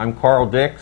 I'm Carl Dix.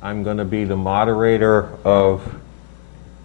I'm going to be the moderator of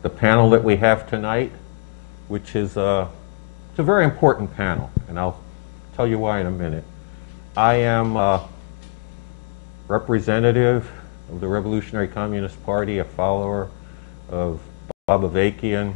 the panel that we have tonight, which is a, it's a very important panel, and I'll tell you why in a minute. I am a representative of the Revolutionary Communist Party, a follower of Bob Avakian,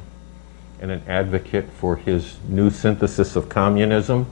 and an advocate for his new synthesis of communism.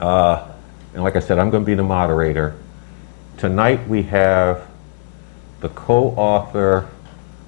Uh, and like I said, I'm going to be the moderator. Tonight we have the co-author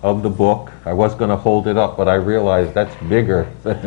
of the book. I was going to hold it up, but I realized that's bigger than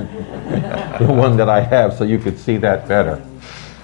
the one that I have, so you could see that better.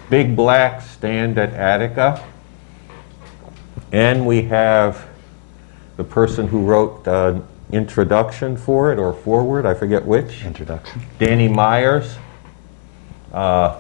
Big Black Stand at Attica. And we have the person who wrote the introduction for it, or foreword, I forget which. Introduction. Danny Myers. Uh,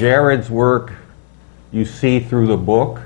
Jared's work you see through the book.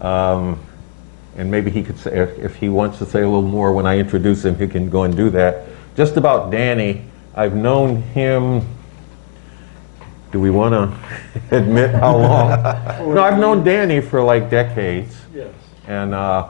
Um, and maybe he could say, if, if, he wants to say a little more when I introduce him, he can go and do that. Just about Danny, I've known him. Do we want to admit how long? no, I've known Danny for like decades. Yes. And uh,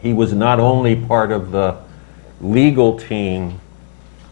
he was not only part of the legal team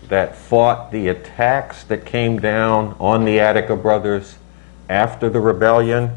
that fought the attacks that came down on the Attica brothers after the rebellion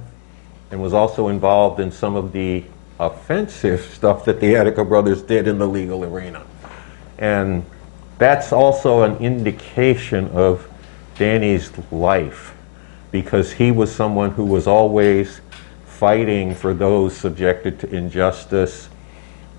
and was also involved in some of the offensive stuff that the Attica brothers did in the legal arena. And that's also an indication of Danny's life because he was someone who was always fighting for those subjected to injustice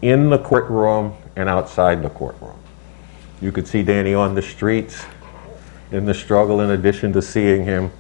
in the courtroom and outside the courtroom. You could see Danny on the streets in the struggle in addition to seeing him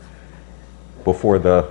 before the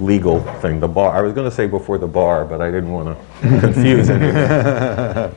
legal thing, the bar. I was going to say before the bar, but I didn't want to confuse anything.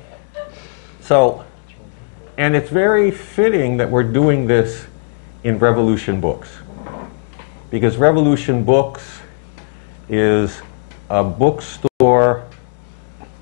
so, and it's very fitting that we're doing this in Revolution Books. Because Revolution Books is a bookstore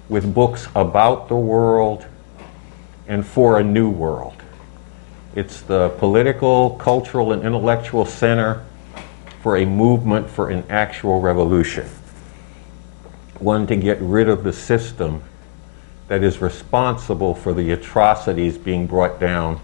with books about the world and for a new world. It's the political, cultural, and intellectual center for a movement for an actual revolution. One to get rid of the system that is responsible for the atrocities being brought down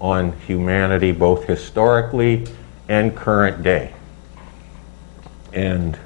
on humanity, both historically and current day. And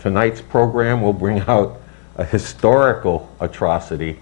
tonight's program will bring out a historical atrocity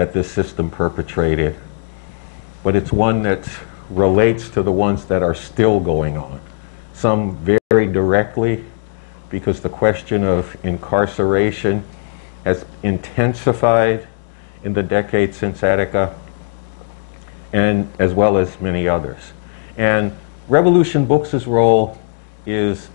that this system perpetrated, but it's one that relates to the ones that are still going on. Some very directly, because the question of incarceration has intensified in the decades since Attica, and as well as many others. And Revolution Books' role is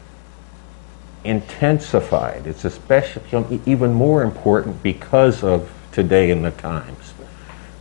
intensified. It's especially even more important because of today in the times.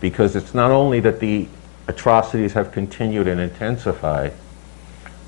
Because it's not only that the atrocities have continued and intensified,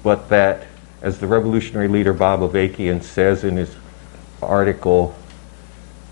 but that, as the revolutionary leader Bob Avakian says in his article,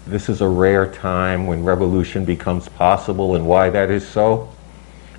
this is a rare time when revolution becomes possible, and why that is so.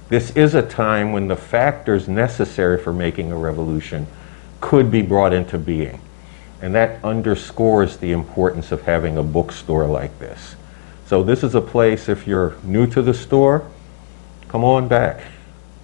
This is a time when the factors necessary for making a revolution could be brought into being. And that underscores the importance of having a bookstore like this. So this is a place, if you're new to the store, come on back.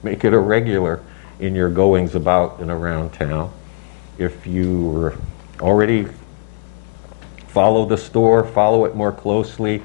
Make it a regular in your goings about and around town. If you already follow the store, follow it more closely,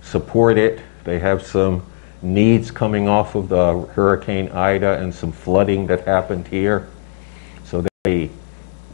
support it. They have some needs coming off of the Hurricane Ida and some flooding that happened here. So they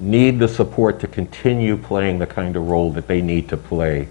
need the support to continue playing the kind of role that they need to play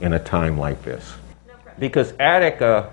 in a time like this. Because Attica,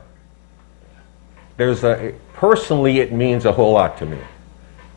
there's a, personally, it means a whole lot to me.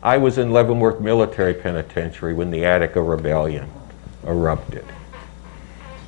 I was in Leavenworth Military Penitentiary when the Attica Rebellion erupted.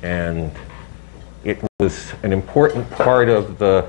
And it was an important part of the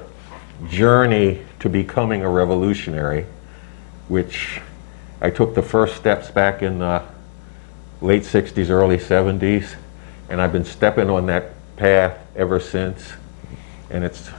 journey to becoming a revolutionary, which I took the first steps back in the late 60s, early 70s, and I've been stepping on that path ever since. And it's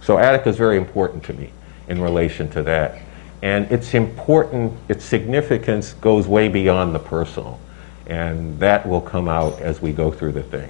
so Attica is very important to me in relation to that. And it's important, its significance goes way beyond the personal. And that will come out as we go through the thing.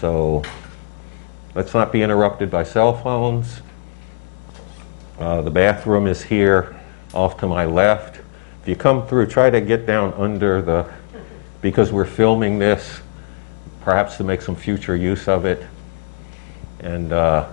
So let's not be interrupted by cell phones. Uh, the bathroom is here off to my left. If you come through, try to get down under the, because we're filming this, perhaps to make some future use of it. And uh,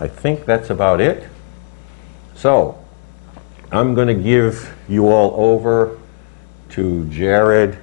I think that's about it. So I'm going to give you all over to Jared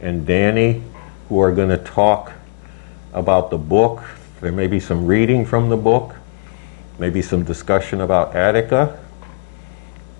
and Danny, who are going to talk about the book. There may be some reading from the book, maybe some discussion about Attica.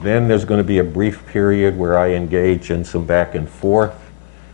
Then there's going to be a brief period where I engage in some back and forth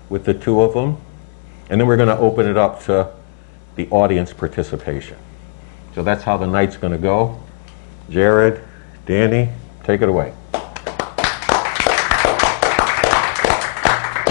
with the two of them. And then we're going to open it up to the audience participation. So that's how the night's going to go. Jared, Danny, take it away. Do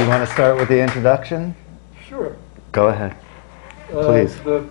you want to start with the introduction? Sure. Go ahead. Uh, Please. The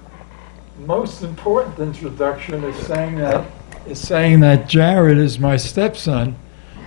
most important introduction is saying that, is saying that Jared is my stepson.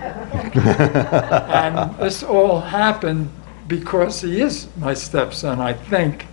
And this all happened because he is my stepson, I think,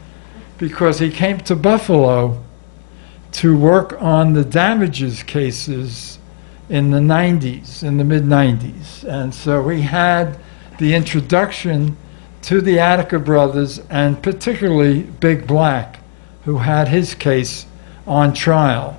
because he came to Buffalo to work on the damages cases in the 90s, in the mid 90s. And so we had the introduction to the Attica brothers and particularly Big Black, who had his case on trial.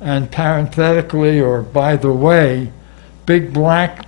And parenthetically, or by the way, Big Black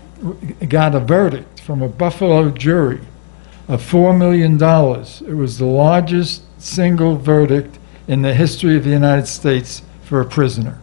got a verdict from a Buffalo jury of $4 million. It was the largest single verdict in the history of the United States for a prisoner.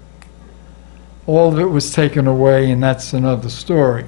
All of it was taken away, and that's another story.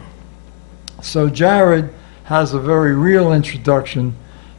So Jared has a very real introduction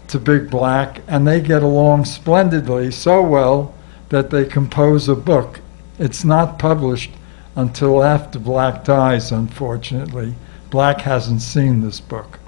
to Big Black, and they get along splendidly, so well that they compose a book. It's not published until after Black dies, unfortunately. Black hasn't seen this book.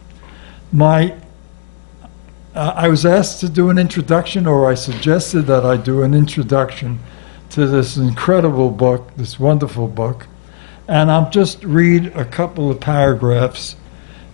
My, uh, I was asked to do an introduction, or I suggested that I do an introduction to this incredible book, this wonderful book, and I'll just read a couple of paragraphs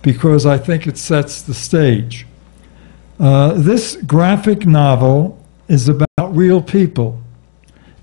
because I think it sets the stage. Uh, this graphic novel is about real people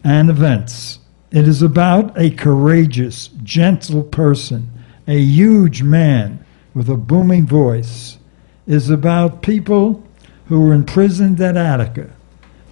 and events. It is about a courageous, gentle person, a huge man with a booming voice. Is about people who were imprisoned at Attica,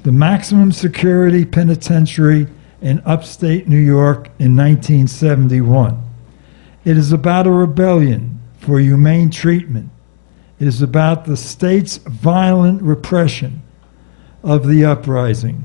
the maximum security penitentiary in upstate New York in 1971. It is about a rebellion for humane treatment. It is about the state's violent repression of the uprising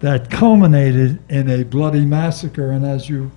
that culminated in a bloody massacre. And as you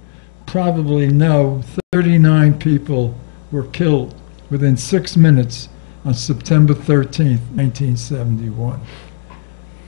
probably know, 39 people were killed within six minutes on September 13th, 1971.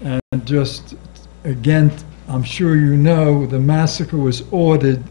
And just again, I'm sure you know, the massacre was ordered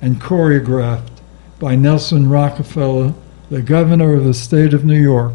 and choreographed by Nelson Rockefeller, the governor of the state of New York,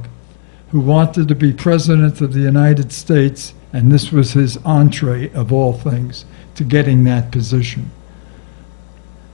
who wanted to be president of the United States, and this was his entree of all things to getting that position.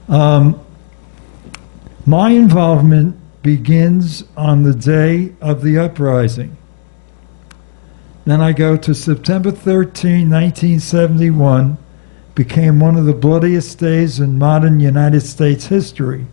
Um, my involvement begins on the day of the uprising. Then I go to September 13, 1971, became one of the bloodiest days in modern United States history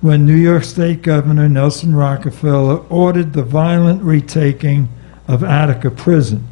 when New York State Governor Nelson Rockefeller ordered the violent retaking of Attica Prison.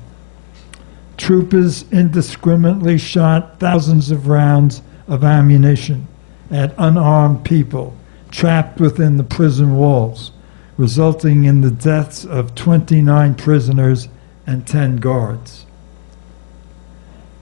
Troopers indiscriminately shot thousands of rounds of ammunition at unarmed people trapped within the prison walls, resulting in the deaths of 29 prisoners and 10 guards.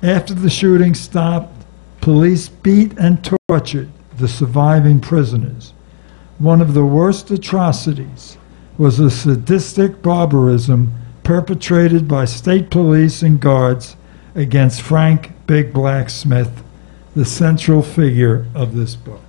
After the shooting stopped, police beat and tortured the surviving prisoners. One of the worst atrocities was a sadistic barbarism perpetrated by state police and guards against Frank Big Black Smith, the central figure of this book.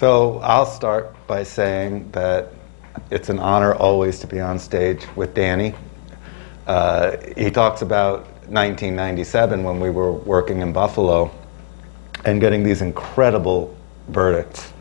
So I'll start by saying that it's an honor always to be on stage with Danny. uh, he talks about 1997 when we were working in Buffalo and getting these incredible verdicts,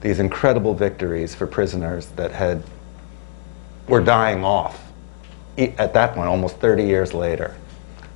these incredible victories for prisoners that had were dying off at that point, almost 30 years later,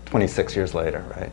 26 years later, right?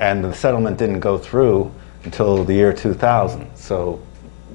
And the settlement didn't go through until the year 2000. So,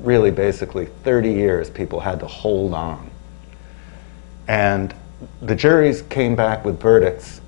really, basically, 30 years people had to hold on. And the juries came back with verdicts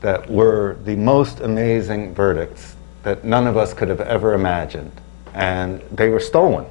that were the most amazing verdicts that none of us could have ever imagined. And they were stolen.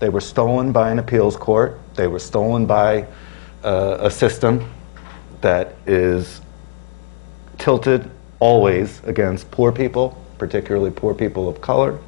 They were stolen by an appeals court, they were stolen by uh, a system that is tilted always against poor people, particularly poor people of color,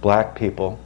black people.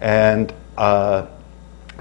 And, uh,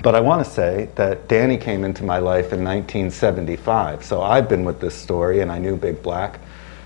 but I want to say that Danny came into my life in 1975. So I've been with this story, and I knew Big Black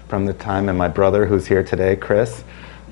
from the time, and my brother, who's here today, Chris,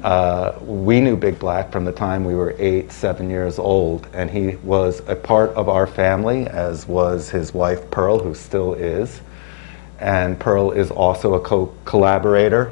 uh, we knew Big Black from the time we were eight, seven years old, and he was a part of our family, as was his wife Pearl, who still is. And Pearl is also a co collaborator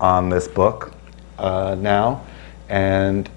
on this book uh, now. And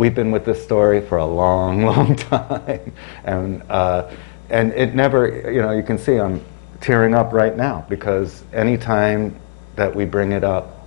we've been with this story for a long, long time. and, uh, and it never, you know, you can see I'm tearing up right now because anytime that we bring it up,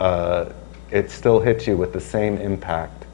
uh, it still hits you with the same impact.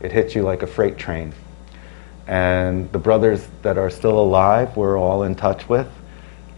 It hits you like a freight train. And the brothers that are still alive, we're all in touch with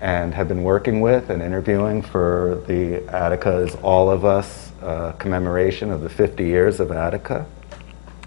and have been working with and interviewing for the Attica is All of Us uh, commemoration of the 50 years of Attica.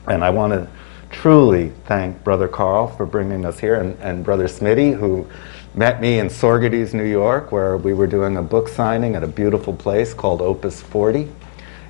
And I want to truly thank Brother Carl for bringing us here and, and Brother Smitty, who met me in Saugerties, New York, where we were doing a book signing at a beautiful place called Opus 40.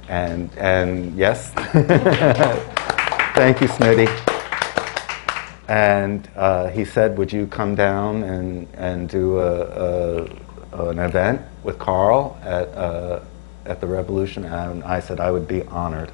And, and yes, thank you, Smitty. And uh, he said, Would you come down and, and do a, a, an event with Carl at, uh, at the Revolution? And I said, I would be honored.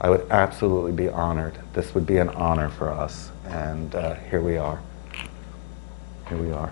I would absolutely be honored. This would be an honor for us. And uh, here we are. Here we are.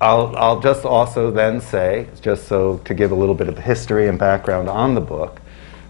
I'll, I'll just also then say, just so to give a little bit of history and background on the book,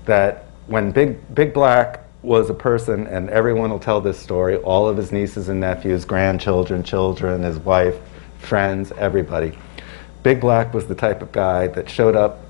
that when Big, Big Black was a person, and everyone will tell this story, all of his nieces and nephews, grandchildren, children, his wife, friends, everybody. Big Black was the type of guy that showed up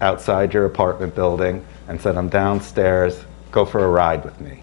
outside your apartment building and said, I'm downstairs, go for a ride with me.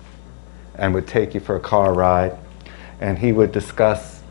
And would take you for a car ride. And he would discuss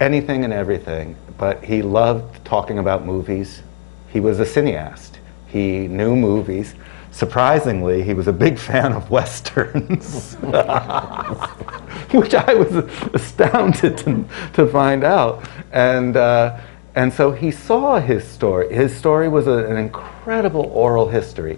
anything and everything, but he loved talking about movies. He was a cineast. He knew movies. Surprisingly, he was a big fan of westerns, which I was astounded to, to find out. And, uh, and so he saw his story. His story was a, an incredible oral history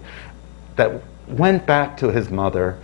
that went back to his mother,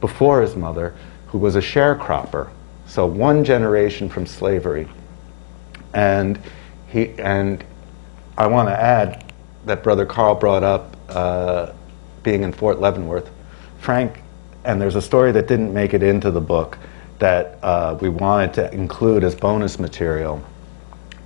before his mother, who was a sharecropper. So one generation from slavery. And, he, and I want to add that Brother Carl brought up uh, being in Fort Leavenworth. Frank, and there's a story that didn't make it into the book that uh, we wanted to include as bonus material,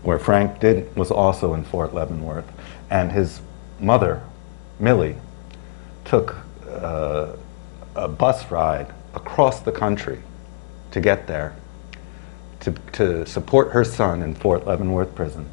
where Frank did, was also in Fort Leavenworth, and his mother, Millie, took uh, a bus ride across the country to get there to, to support her son in Fort Leavenworth prison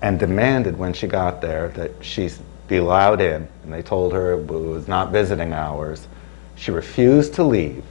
and demanded when she got there that she be allowed in. And they told her it was not visiting hours. She refused to leave.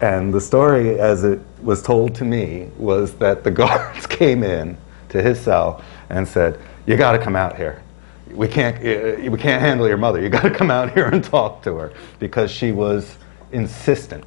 And the story, as it was told to me, was that the guards came in to his cell and said, You got to come out here. We can't, uh, we can't handle your mother. You got to come out here and talk to her because she was insistent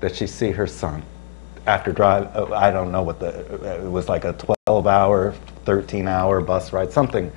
that she see her son after drive, uh, I don't know what the, it was like a 12 hour, 13 hour bus ride, something.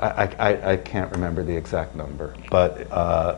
I, I, I can't remember the exact number, but, uh,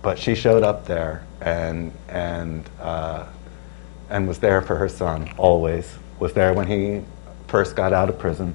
but she showed up there and, and, uh, and was there for her son always. Was there when he first got out of prison.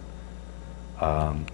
Um,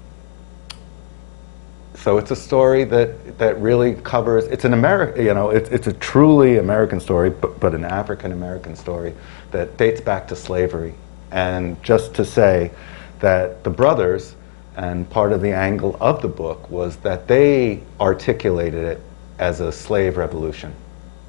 So it's a story that, that really covers, it's an American, you know, it's, it's a truly American story, but, but an African American story that dates back to slavery. And just to say that the brothers, and part of the angle of the book was that they articulated it as a slave revolution,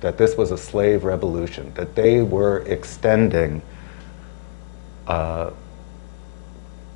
that this was a slave revolution, that they were extending, uh,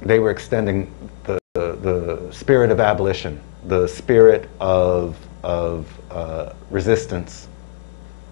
they were extending the, the, the spirit of abolition the spirit of, of uh, resistance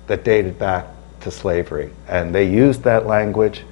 that dated back to slavery. And they used that language.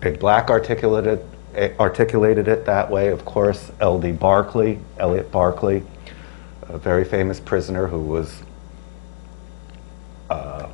Big Black articulated, articulated it that way. Of course, L.D. Barkley, Elliot Barkley, a very famous prisoner who was, uh,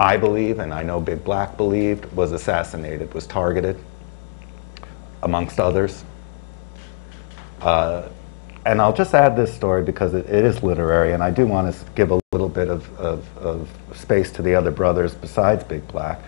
I believe, and I know Big Black believed, was assassinated, was targeted, amongst others. Uh, and I'll just add this story because it, it is literary, and I do want to give a little bit of, of, of space to the other brothers besides Big Black.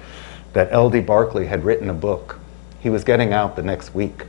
That L.D. Barkley had written a book. He was getting out the next week.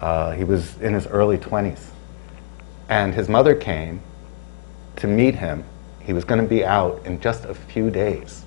Uh, he was in his early 20s. And his mother came to meet him. He was going to be out in just a few days.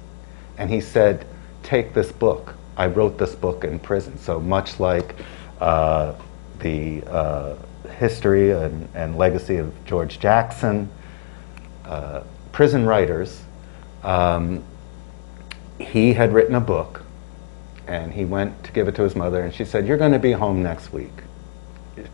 And he said, Take this book. I wrote this book in prison. So much like uh, the uh, history and, and legacy of George Jackson, uh, prison writers, um, he had written a book and he went to give it to his mother and she said, You're going to be home next week.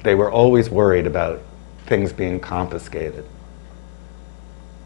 They were always worried about things being confiscated.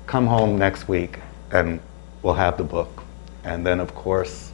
Come home next week and we'll have the book. And then, of course,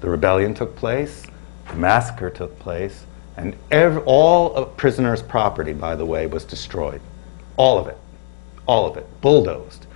the rebellion took place, the massacre took place, and all of prisoners' property, by the way, was destroyed. All of it. All of it. Bulldozed.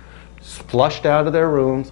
Flushed out of their rooms,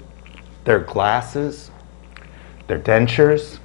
their glasses, their dentures,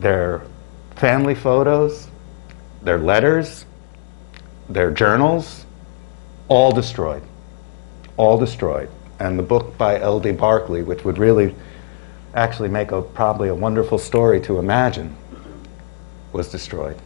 their family photos, their letters, their journals, all destroyed. All destroyed. And the book by L.D. Barkley, which would really actually make a, probably a wonderful story to imagine, was destroyed.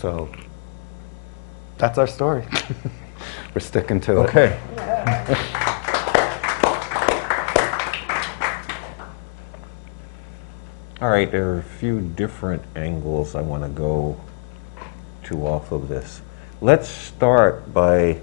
So that's our story. We're sticking to it. Okay. All right, there are a few different angles I want to go to off of this. Let's start by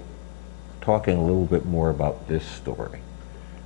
talking a little bit more about this story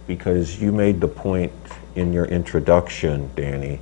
because you made the point in your introduction, Danny,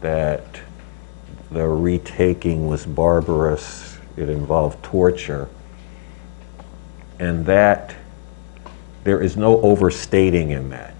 that the retaking was barbarous, it involved torture, and that there is no overstating in that.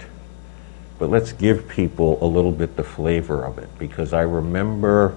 But let's give people a little bit the flavor of it because I remember,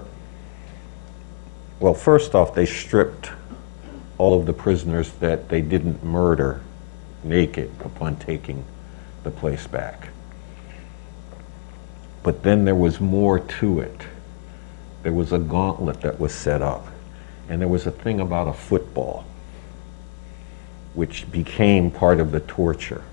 well, first off, they stripped all of the prisoners that they didn't murder naked upon taking the place back. But then there was more to it there was a gauntlet that was set up. And there was a thing about a football, which became part of the torture.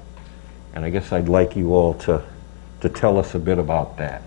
And I guess I'd like you all to, to tell us a bit about that.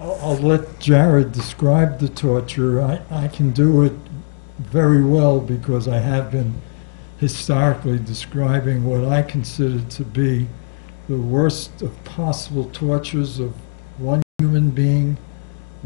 I'll, I'll let Jared describe the torture. I, I can do it very well because I have been historically describing what I consider to be the worst of possible tortures of one human being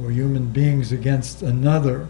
or human beings against another,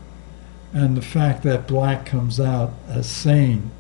and the fact that Black comes out as sane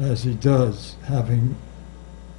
as he does, having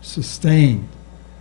sustained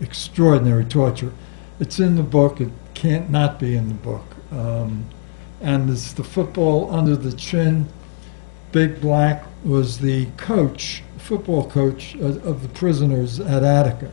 extraordinary torture. It's in the book, it can't not be in the book. Um, and it's the football under the chin. Big Black was the coach, football coach of, of the prisoners at Attica.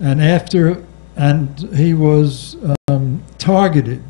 And after, and he was um, targeted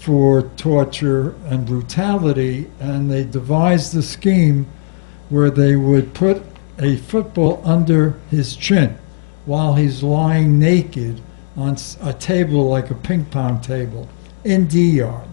for torture and brutality, and they devised a scheme where they would put a football under his chin while he's lying naked on a table like a ping pong table in D yard,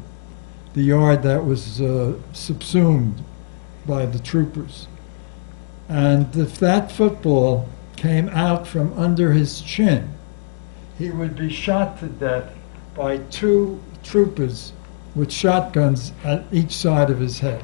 the yard that was uh, subsumed by the troopers. And if that football came out from under his chin, he would be shot to death by two troopers with shotguns at each side of his head.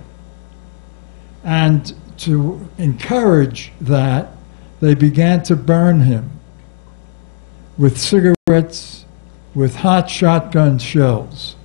And to encourage that, they began to burn him with cigarettes, with hot shotgun shells,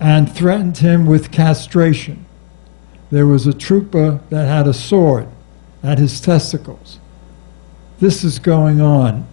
and threatened him with castration. There was a trooper that had a sword at his testicles. This is going on.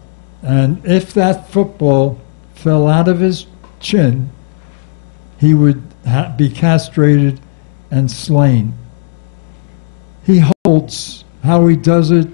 And if that football fell out of his chin, he would be castrated and slain. He holds how he does it,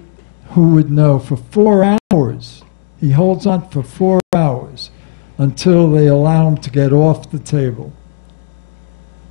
who would know, for four hours. He holds on for four hours until they allow him to get off the table.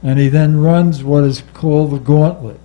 And he then runs what is called the gauntlet.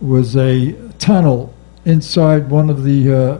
It was a tunnel inside one of the uh,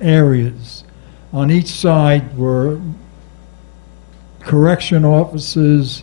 areas. On each side were correction officers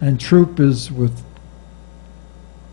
and troopers with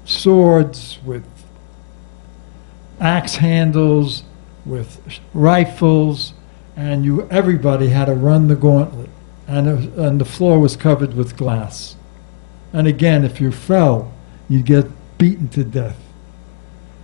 swords, with axe handles, with rifles, and you everybody had to run the gauntlet, and it, and the floor was covered with glass. And again, if you fell, you'd get beaten to death.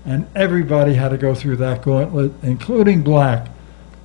And everybody had to go through that gauntlet, including Black,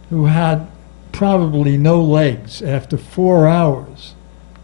who had probably no legs after four hours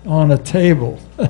on a table.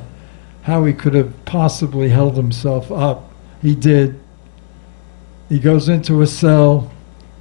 How he could have possibly held himself up. He did. He goes into a cell.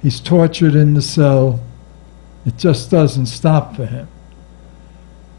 He's tortured in the cell. It just doesn't stop for him.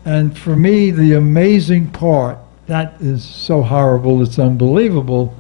And for me, the amazing part, that is so horrible, it's unbelievable,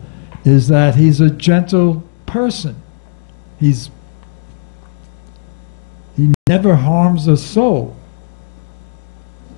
is that he's a gentle person. He's he never harms a soul.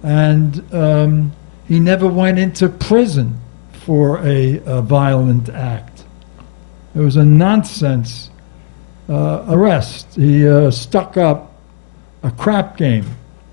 And um, he never went into prison for a, a violent act. It was a nonsense uh, arrest. He uh, stuck up a crap game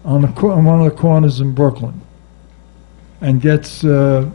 on, the, on one of the corners in Brooklyn and gets uh,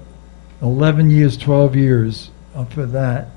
11 years, 12 years for that.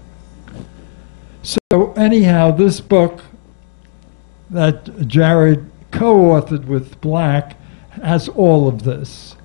So, anyhow, this book that Jared co authored with Black has all of this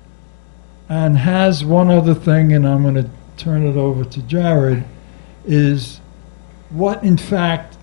and has one other thing, and I'm going to turn it over to Jared, is what in fact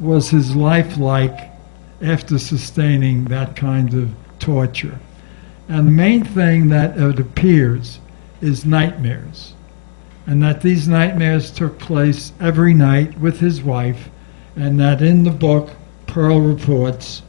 was his life like after sustaining that kind of torture. And the main thing that it appears is nightmares. And that these nightmares took place every night with his wife, and that in the book, Pearl reports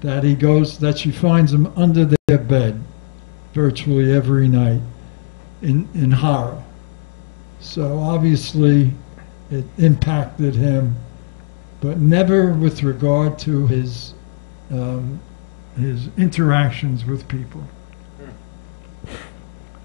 that he goes, that she finds him under their bed virtually every night in, in horror. So obviously it impacted him, but never with regard to his, um, his interactions with people.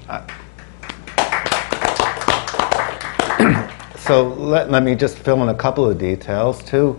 So let, let me just fill in a couple of details too.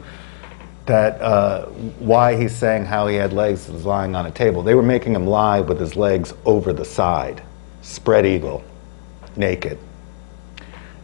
That uh, why he's saying how he had legs was lying on a table. They were making him lie with his legs over the side, spread eagle, naked.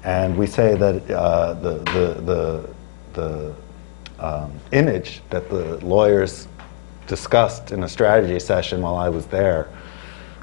And we say that uh, the, the, the, the um, image that the lawyers discussed in a strategy session while I was there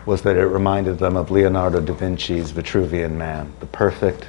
was that it reminded them of Leonardo da Vinci's Vitruvian Man, the perfect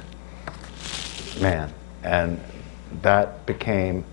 man. And that became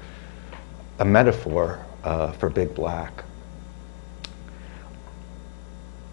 a metaphor uh, for Big Black.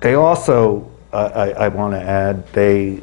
They also, uh, I, I want to add, they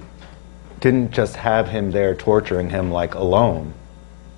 didn't just have him there torturing him like alone.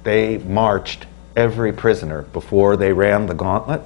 They marched every prisoner before they ran the gauntlet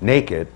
naked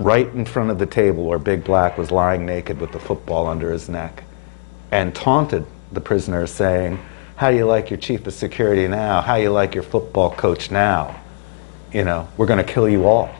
right in front of the table where Big Black was lying naked with the football under his neck and taunted the prisoners saying, how you like your chief of security now? How you like your football coach now? You know, we're going to kill you all.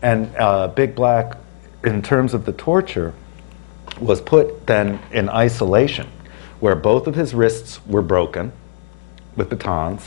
And uh, Big Black, in terms of the torture, was put then in isolation, where both of his wrists were broken with batons,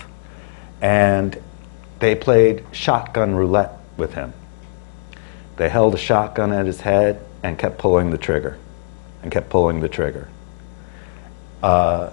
and they played shotgun roulette with him. They held a shotgun at his head and kept pulling the trigger, and kept pulling the trigger. Uh,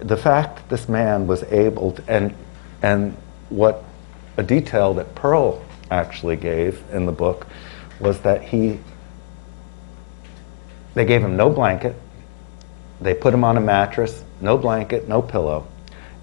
the fact that this man was able to, and, and what a detail that Pearl actually gave in the book was that he they gave him no blanket. They put him on a mattress, no blanket, no pillow,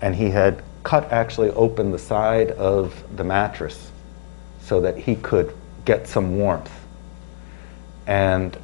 and he had cut actually open the side of the mattress so that he could get some warmth. And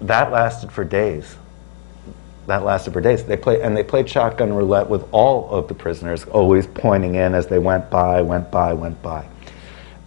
that lasted for days. That lasted for days. They played, and they played shotgun roulette with all of the prisoners, always pointing in as they went by, went by, went by.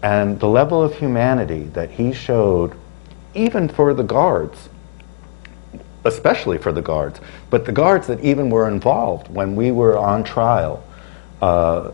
And the level of humanity that he showed, even for the guards, especially for the guards, but the guards that even were involved when we were on trial, uh,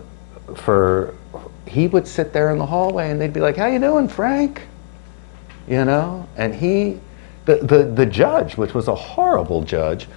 for he would sit there in the hallway and they'd be like, "How you doing, Frank?" You know, and he, the the the judge, which was a horrible judge,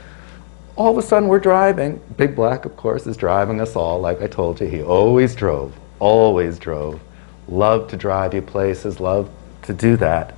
all of a sudden we're driving. Big Black, of course, is driving us all. Like I told you, he always drove, always drove. Loved to drive you places, loved to do that.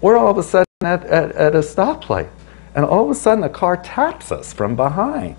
We're all of a sudden at, at, at a stoplight, and all of a sudden a car taps us from behind.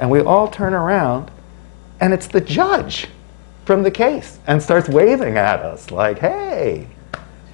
And we all turn around, and it's the judge from the case and starts waving at us like, hey.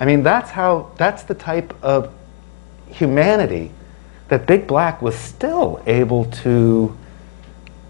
I mean, that's how, that's the type of humanity that Big Black was still able to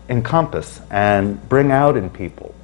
encompass and bring out in people.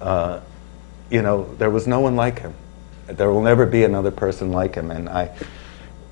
Uh, you know, there was no one like him. There will never be another person like him. And I,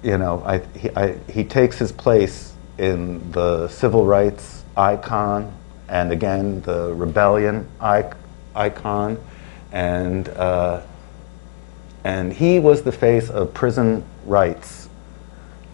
you know, I, he, I, he takes his place in the civil rights icon and again the rebellion icon. And, uh, and he was the face of prison rights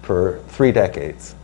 for three decades.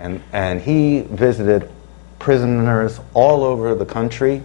And, and he visited prisoners all over the country,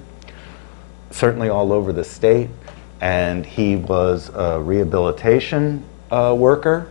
certainly all over the state, and he was a rehabilitation uh, worker,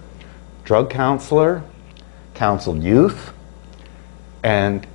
drug counselor, counseled youth, and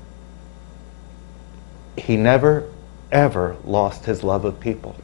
he never, ever lost his love of people.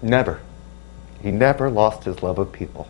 Never. He never lost his love of people.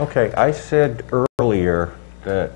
Okay, I said earlier that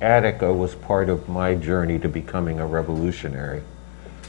Attica was part of my journey to becoming a revolutionary,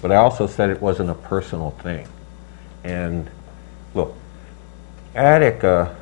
but I also said it wasn't a personal thing. And look, Attica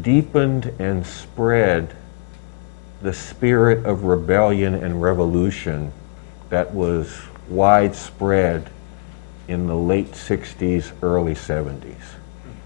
deepened and spread the spirit of rebellion and revolution that was widespread in the late 60s, early 70s.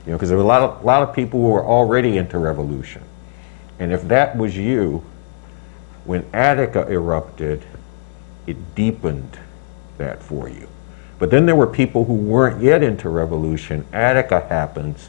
You know, because there were a lot of, a lot of people who were already into revolution. And if that was you, when Attica erupted, it deepened that for you. But then there were people who weren't yet into revolution. Attica happens,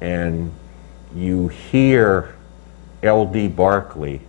and you hear L.D. Barkley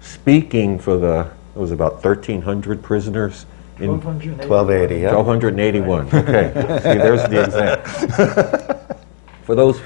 speaking for the, it was about 1,300 prisoners in 1280, yeah. 1281. Okay, see, there's the example. for those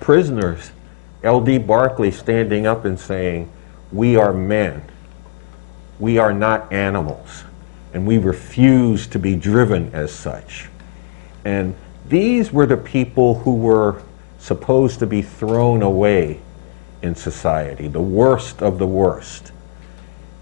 prisoners, L.D. Barkley standing up and saying, We are men. We are not animals. And we refuse to be driven as such. And these were the people who were supposed to be thrown away in society, the worst of the worst.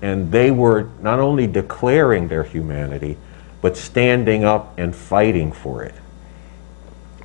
And they were not only declaring their humanity, but standing up and fighting for it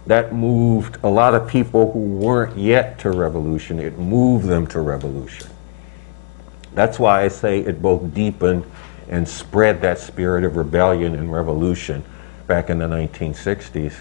that moved a lot of people who weren't yet to revolution. It moved them to revolution. That's why I say it both deepened and spread that spirit of rebellion and revolution back in the 1960s.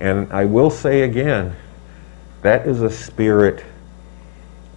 And I will say again, that is a spirit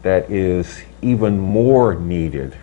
that is even more needed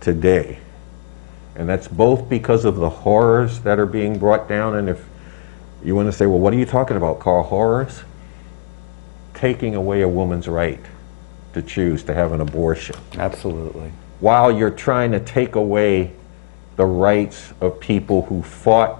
today. And that's both because of the horrors that are being brought down. And if you want to say, well, what are you talking about, Carl? Horrors? Taking away a woman's right to choose to have an abortion. Absolutely. While you're trying to take away the rights of people who fought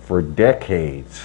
for decades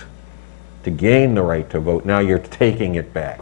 to gain the right to vote, now you're taking it back.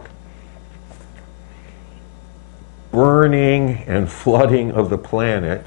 Burning and flooding of the planet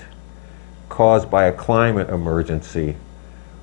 caused by a climate emergency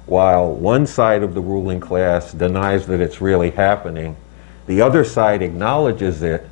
while one side of the ruling class denies that it's really happening, the other side acknowledges it,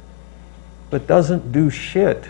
but doesn't do shit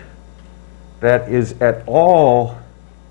that is at all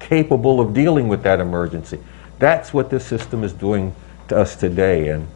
capable of dealing with that emergency. That's what this system is doing to us today. And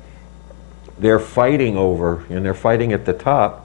they're fighting over, and they're fighting at the top,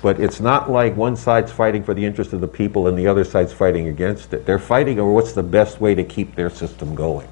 but it's not like one side's fighting for the interest of the people and the other side's fighting against it. They're fighting over what's the best way to keep their system going.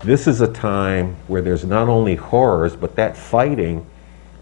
This is a time where there's not only horrors, but that fighting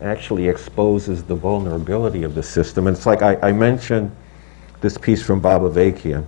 actually exposes the vulnerability of the system. And it's like I, I mentioned this piece from Bob Avakian,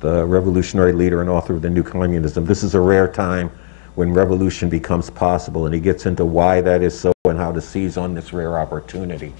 the revolutionary leader and author of The New Communism. This is a rare time when revolution becomes possible, and he gets into why that is so and how to seize on this rare opportunity.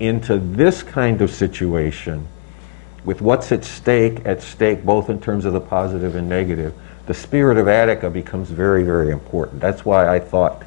Into this kind of situation, with what's at stake, at stake both in terms of the positive and negative, the spirit of Attica becomes very, very important. That's why I thought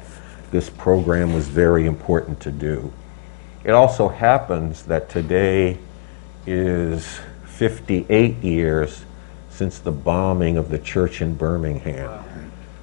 this program was very important to do. It also happens that today is 58 years since the bombing of the church in Birmingham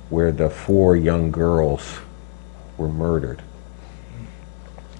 where the four young girls were murdered.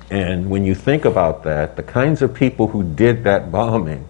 And when you think about that, the kinds of people who did that bombing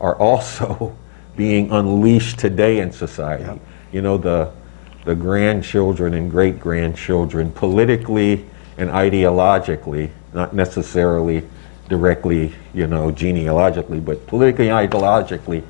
are also being unleashed today in society. Yep. You know, the, the grandchildren and great grandchildren, politically and ideologically, not necessarily directly, you know, genealogically, but politically and ideologically,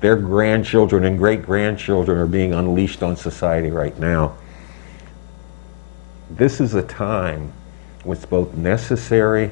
their grandchildren and great grandchildren are being unleashed on society right now. This is a time when it's both necessary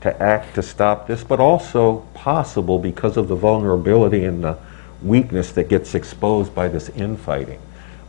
to act to stop this, but also possible because of the vulnerability and the weakness that gets exposed by this infighting.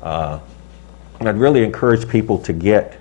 Uh, I'd really encourage people to get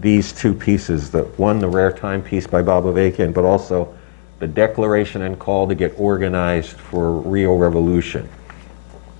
these two pieces, the one, the Rare Time piece by Bob Avakian, but also the declaration and call to get organized for real revolution,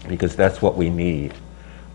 because that's what we need.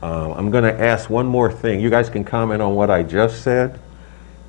Uh, I'm going to ask one more thing. You guys can comment on what I just said,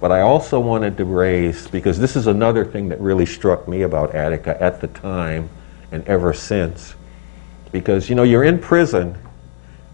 but I also wanted to raise, because this is another thing that really struck me about Attica at the time and ever since. Because, you know, you're in prison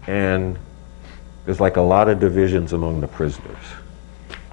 and there's like a lot of divisions among the prisoners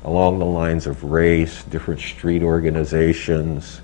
along the lines of race, different street organizations,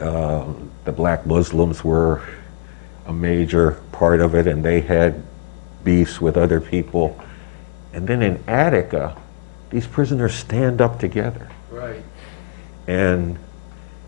uh, the black Muslims were a major part of it, and they had beefs with other people. And then in Attica, these prisoners stand up together. Right. And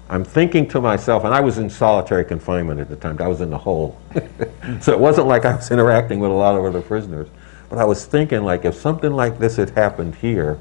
I'm thinking to myself, and I was in solitary confinement at the time, I was in the hole. so it wasn't like I was interacting with a lot of other prisoners. But I was thinking, like, if something like this had happened here,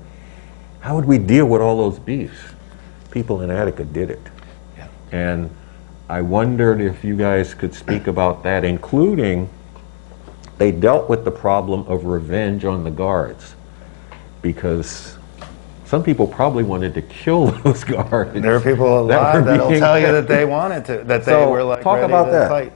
how would we deal with all those beefs? People in Attica did it. And I wondered if you guys could speak about that, including they dealt with the problem of revenge on the guards because some people probably wanted to kill those guards. There are people alive that will tell you that they wanted to, that they were like talk ready about to that. fight.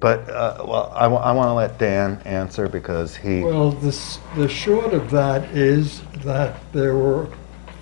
But uh, well, I, w- I want to let Dan answer because he. Well, this, the short of that is that there were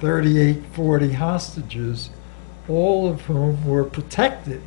38, 40 hostages all of whom were protected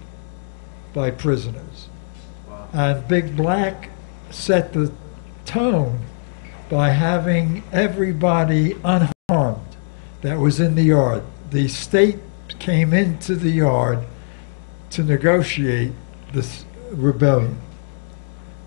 by prisoners. Wow. And Big Black set the tone by having everybody unharmed that was in the yard. The state came into the yard to negotiate this rebellion.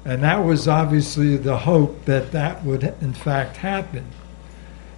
And that was obviously the hope that that would in fact happen.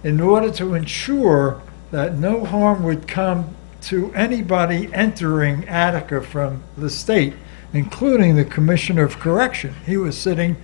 In order to ensure that no harm would come to anybody entering Attica from the state, including the Commissioner of Correction. He was sitting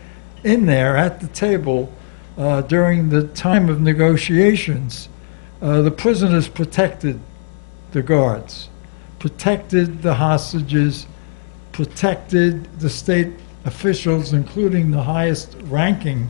in there at the table uh, during the time of negotiations. Uh, the prisoners protected the guards, protected the hostages, protected the state officials, including the highest ranking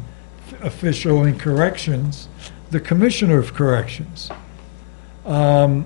official in corrections, the Commissioner of Corrections. Um,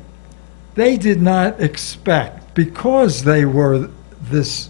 they did not expect, because they were this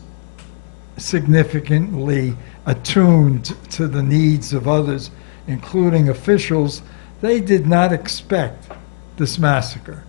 significantly attuned to the needs of others, including officials, they did not expect this massacre.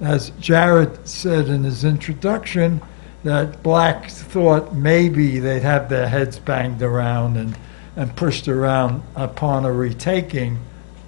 As Jared said in his introduction, that blacks thought maybe they'd have their heads banged around and, and pushed around upon a retaking,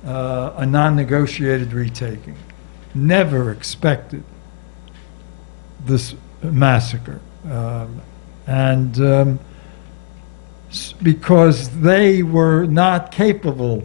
uh, a non negotiated retaking never expected this massacre. Um, and um, because they were not capable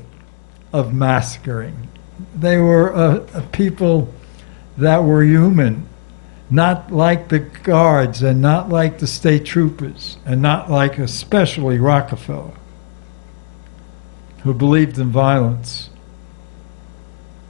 of massacring. They were a, a people that were human, not like the guards and not like the state troopers and not like especially Rockefeller, who believed in violence.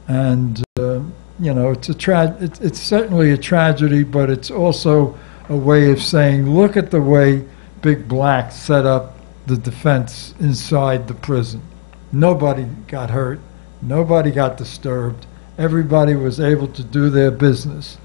And, uh, you know, it's, a tra- it's, it's certainly a tragedy, but it's also a way of saying, look at the way Big Black set up the defense inside the prison. Nobody got hurt, nobody got disturbed, everybody was able to do their business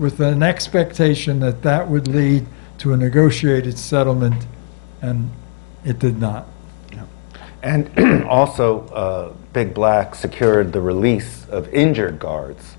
with an expectation that that would lead to a negotiated settlement, and it did not. Yeah. And also, uh, Big Black secured the release of injured guards,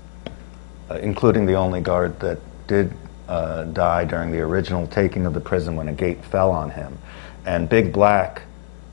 uh, including the only guard that did uh, die during the original taking of the prison when a gate fell on him. And Big Black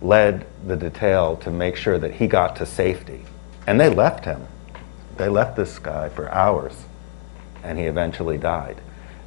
led the detail to make sure that he got to safety. And they left him. They left this guy for hours, and he eventually died.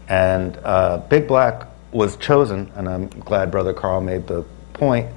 And uh, Big Black was chosen, and I'm glad Brother Carl made the point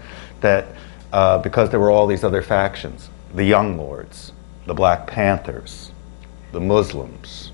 that uh, because there were all these other factions the Young Lords, the Black Panthers, the Muslims,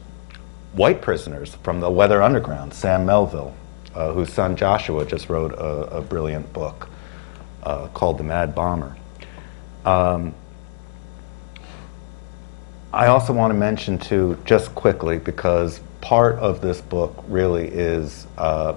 white prisoners from the Weather Underground, Sam Melville, uh, whose son Joshua just wrote a, a brilliant book uh, called The Mad Bomber. Um, I also want to mention, too, just quickly, because part of this book really is uh,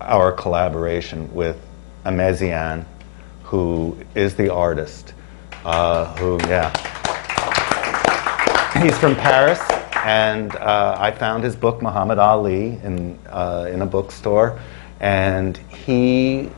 our collaboration with Améziane, who is the artist, uh, who, yeah. He's from Paris, and uh, I found his book, Muhammad Ali, in, uh, in a bookstore, and he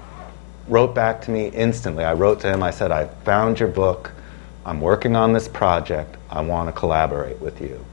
wrote back to me instantly. I wrote to him, I said, I found your book. I'm working on this project. I want to collaborate with you.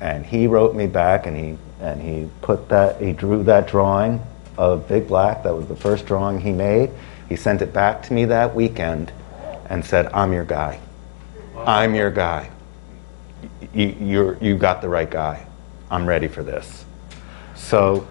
And he wrote me back and he, and he put that, he drew that drawing of Big Black. That was the first drawing he made. He sent it back to me that weekend and said, I'm your guy. I'm your guy. You, you're, you got the right guy. I'm ready for this. So,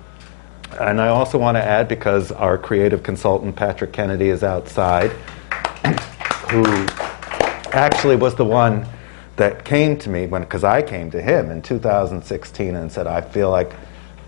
and I also want to add, because our creative consultant, Patrick Kennedy, is outside, who actually was the one that came to me when because I came to him in 2016 and said I feel like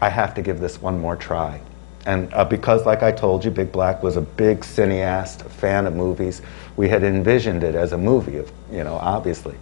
I have to give this one more try. And uh, because, like I told you, Big Black was a big cineast, a fan of movies, we had envisioned it as a movie, you know, obviously.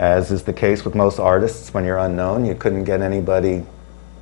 As is the case with most artists, when you're unknown, you couldn't get anybody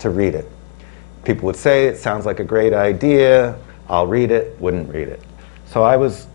to read it. People would say, it sounds like a great idea, I'll read it, wouldn't read it. So I was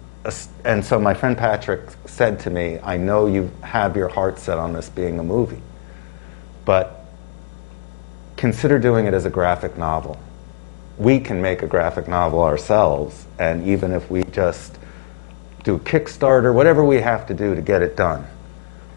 and so my friend Patrick said to me, I know you have your heart set on this being a movie, but consider doing it as a graphic novel. We can make a graphic novel ourselves, and even if we just do Kickstarter, whatever we have to do to get it done,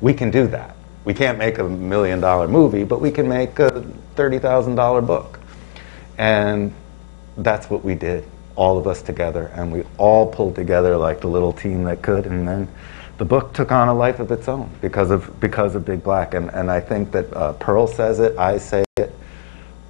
we can do that. We can't make a million dollar movie, but we can make a $30,000 book. And that's what we did all of us together, and we all pulled together like the little team that could, and then the book took on a life of its own because of because of Big Black, and and I think that uh, Pearl says it, I say it,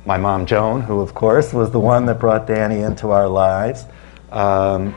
my mom Joan, who of course was the one that brought Danny into our lives, um,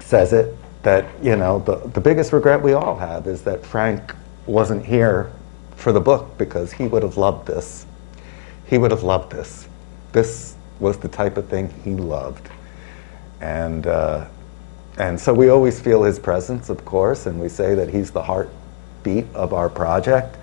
says it that you know the the biggest regret we all have is that Frank wasn't here for the book because he would have loved this. He would have loved this. This was the type of thing he loved. And, uh, and so we always feel his presence, of course, and we say that he's the heartbeat of our project.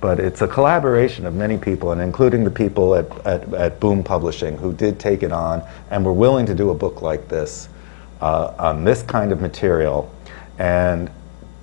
But it's a collaboration of many people, and including the people at, at, at Boom Publishing who did take it on and were willing to do a book like this uh, on this kind of material and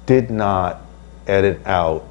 did not edit out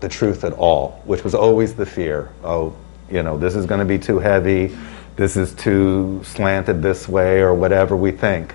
the truth at all, which was always the fear. Oh, you know, this is going to be too heavy this is too slanted this way or whatever we think.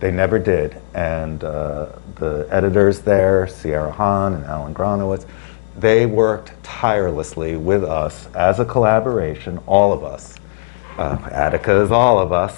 They never did. And uh, the editors there, Sierra Hahn and Alan Gronowitz, they worked tirelessly with us as a collaboration, all of us. Uh, Attica is all of us,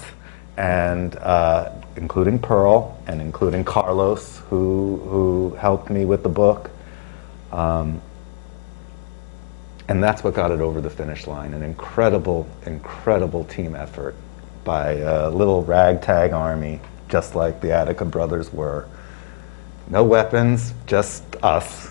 and uh, including Pearl and including Carlos, who, who helped me with the book. Um, and that's what got it over the finish line an incredible, incredible team effort by a little ragtag army, just like the Attica brothers were. No weapons, just us.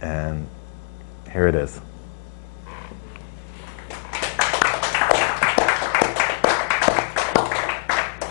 And here it is.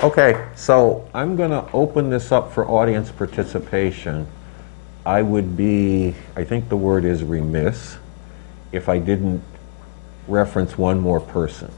Okay, so I'm going to open this up for audience participation. I would be, I think the word is remiss, if I didn't reference one more person,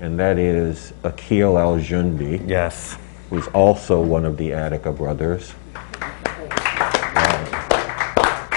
and that is Akil Al-Jundi, Yes. who's also one of the Attica brothers. Uh,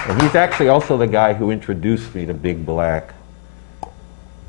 And he's actually also the guy who introduced me to Big Black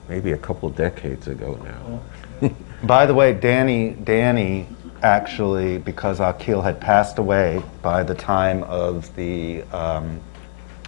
maybe a couple decades ago now. By the way, Danny, Danny actually, because Akil had passed away by the time of the um,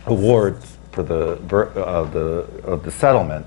awards for the of the of the settlement,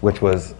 which was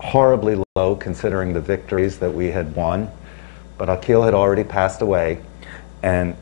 horribly low considering the victories that we had won. But Akil had already passed away, and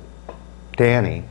Danny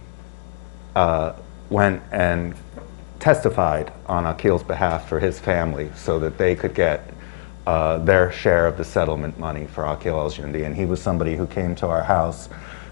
uh, went and testified on Akil's behalf for his family so that they could get uh, their share of the settlement money for Akil al Jundi. And he was somebody who came to our house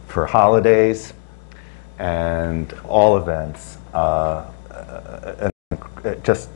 for holidays and all events. Uh, and uh, just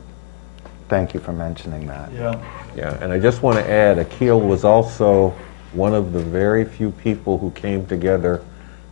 thank you for mentioning that. Yeah. Yeah, and I just want to add, Akil was also one of the very few people who came together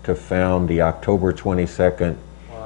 to found the October 22nd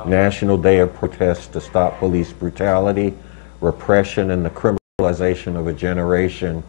National Day of Protest to stop police brutality, repression, and the criminalization of a generation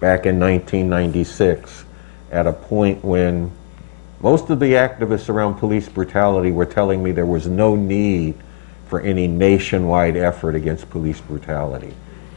back in 1996 at a point when most of the activists around police brutality were telling me there was no need for any nationwide effort against police brutality.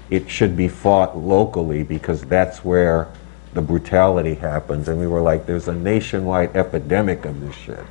It should be fought locally because that's where the brutality happens. And we were like, there's a nationwide epidemic of this shit.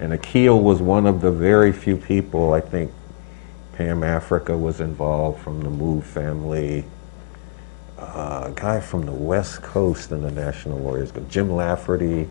And Akil was one of the very few people, I think Pam Africa was involved from the Move family. Uh, a guy from the West Coast in the National Warriors, Jim Lafferty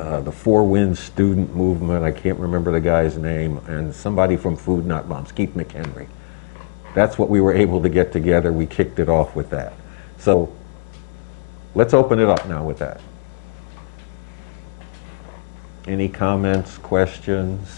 uh, the Four Winds Student Movement, I can't remember the guy's name, and somebody from Food Not Bombs, Keith McHenry. That's what we were able to get together. We kicked it off with that. So let's open it up now with that. Any comments, questions?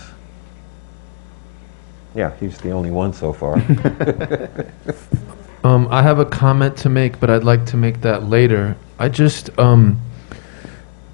Yeah, he's the only one so far. Um, I have a comment to make, but I'd like to make that later. I just, um,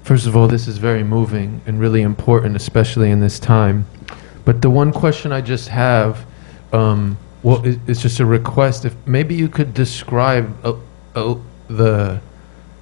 first of all, this is very moving and really important, especially in this time. But the one question I just have, um, well, is, is just a request. If maybe you could describe uh, uh, the,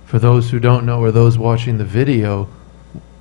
for those who don't know or those watching the video,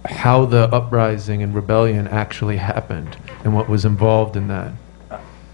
how the uprising and rebellion actually happened and what was involved in that.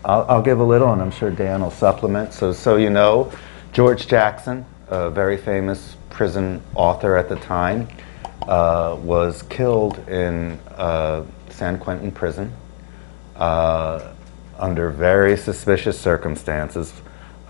I'll, I'll give a little, and I'm sure Dan will supplement. So, so you know, George Jackson, a very famous prison author at the time, uh, was killed in uh, San Quentin prison uh, under very suspicious circumstances.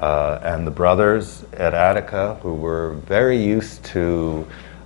Uh, and the brothers at Attica, who were very used to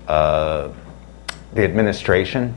uh, the administration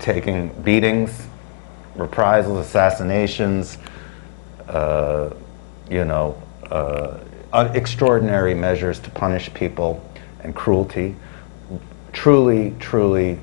taking beatings, reprisals, assassinations, uh, you know, uh, extraordinary measures to punish people and cruelty. Truly, truly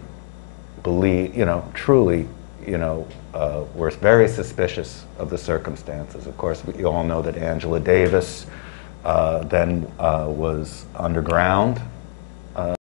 believe, you know, truly, you know, uh, were very suspicious of the circumstances. Of course, we all know that Angela Davis uh, then uh, was underground uh,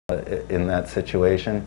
in that situation.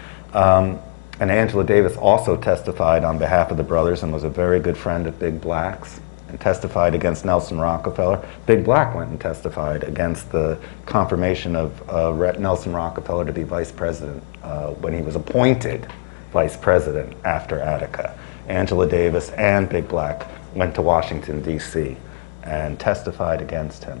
Um, and Angela Davis also testified on behalf of the brothers and was a very good friend of Big Black's and testified against Nelson Rockefeller. Big Black went and testified against the confirmation of uh, Nelson Rockefeller to be vice president uh, when he was appointed vice president after Attica. Angela Davis and Big Black went to Washington, D.C. and testified against him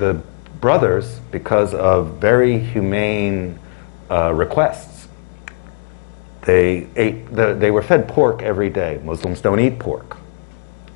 the brothers, because of very humane uh, requests, they ate. The, they were fed pork every day. Muslims don't eat pork,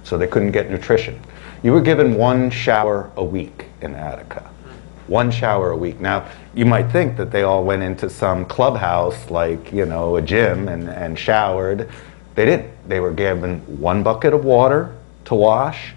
so they couldn't get nutrition. You were given one shower a week in Attica, one shower a week. Now you might think that they all went into some clubhouse, like you know, a gym, and, and showered. They didn't. They were given one bucket of water to wash,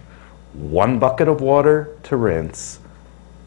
one bucket of water to rinse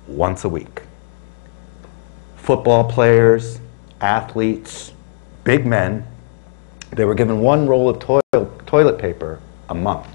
once a week. Football players, athletes, big men, they were given one roll of toilet, toilet paper a month.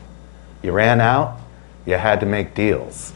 You ran out, you had to make deals.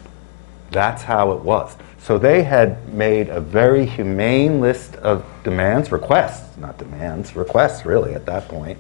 That's how it was. So they had made a very humane list of demands, requests, not demands, requests really at that point,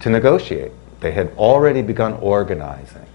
to negotiate. They had already begun organizing.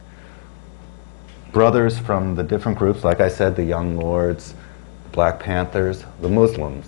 Brothers from the different groups, like I said, the Young Lords, the Black Panthers, the Muslims,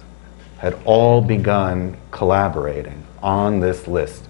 had all begun collaborating on this list.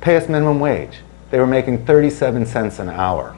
Pay us minimum wage. They were making 37 cents an hour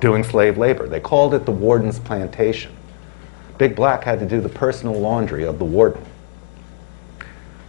doing slave labor. They called it the warden's plantation. Big Black had to do the personal laundry of the warden.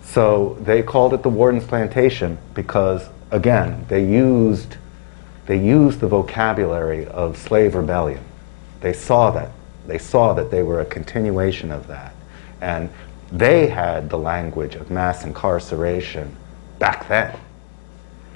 So they called it the warden's plantation because, again, they used, they used the vocabulary of slave rebellion. They saw that. They saw that they were a continuation of that. And they had the language of mass incarceration back then,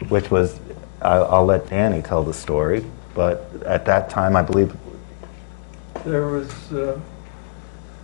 which was, I'll, I'll let Danny tell the story, but at that time, I believe, There was uh,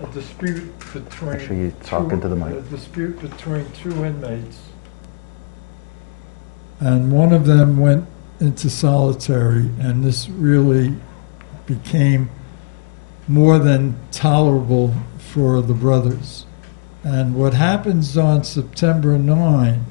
a dispute between. Make sure you talk two- into the mic. A dispute between two inmates. And one of them went into solitary, and this really became more than tolerable for the brothers. And what happens on September 9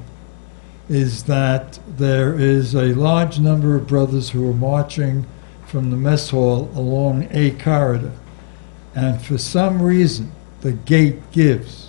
is that there is a large number of brothers who are marching from the mess hall along a corridor. And for some reason, the gate gives.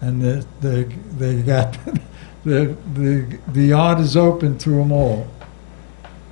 And the, the, they got, the, the, the yard is open to them all.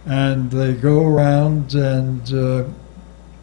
And they go around and uh,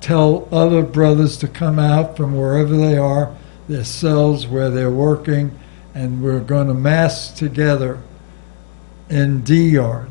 tell other brothers to come out from wherever they are, their cells where they're working, and we're going to mass together in D yard,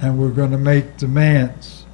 and we're going to make demands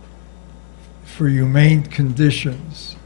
for humane conditions.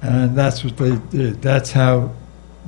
And that's what they did. That's how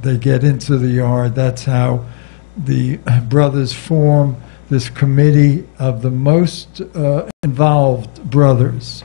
they get into the yard. That's how the brothers form this committee of the most uh, involved brothers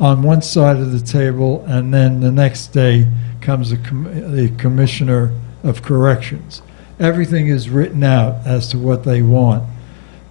on one side of the table, and then the next day comes a, com- a commissioner of corrections. Everything is written out as to what they want.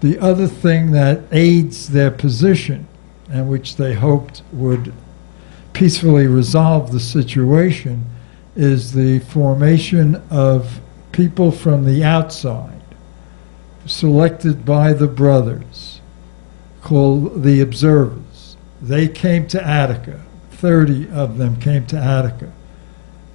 The other thing that aids their position, and which they hoped would peacefully resolve the situation, is the formation of people from the outside, selected by the brothers, called the Observers. They came to Attica. 30 of them came to Attica,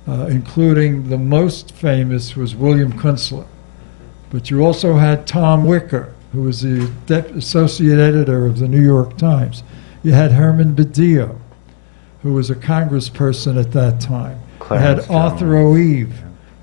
uh, including the most famous was William Kunstler. But you also had Tom Wicker, who was the associate editor of the New York Times. You had Herman Badillo, who was a congressperson at that time. Clarence you had Arthur. O'Eve,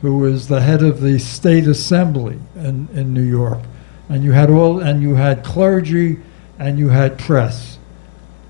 who was the head of the state assembly in, in New York. And you had all, and you had clergy, and you had press.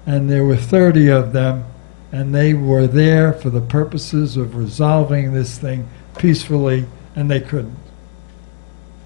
And there were 30 of them, and they were there for the purposes of resolving this thing peacefully, and they couldn't.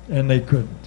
And they couldn't.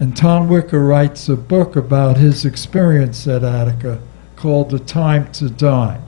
And Tom Wicker writes a book about his experience at Attica called The Time to Die.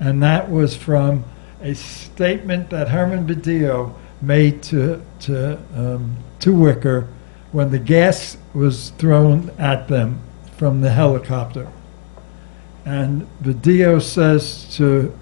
And that was from a statement that Herman Badillo made to, to, um, to Wicker when the gas was thrown at them from the helicopter. And Badillo says to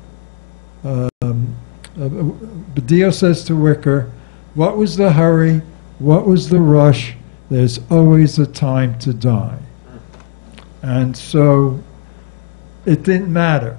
um, uh, Badillo says to Wicker, "What was the hurry? What was the rush? There's always a time to die." And so it didn't matter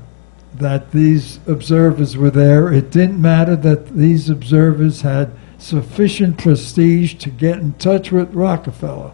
that these observers were there. It didn't matter that these observers had sufficient prestige to get in touch with Rockefeller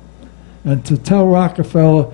and to tell Rockefeller,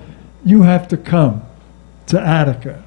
you have to come to Attica.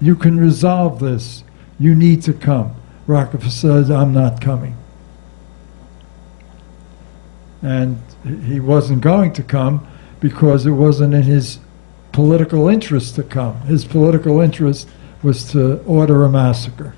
You can resolve this. You need to come. Rockefeller says, I'm not coming. And he wasn't going to come because it wasn't in his political interest to come. His political interest was to order a massacre.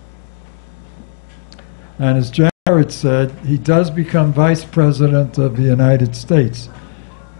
And as Jared said, he does become vice president of the United States.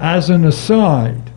As an aside,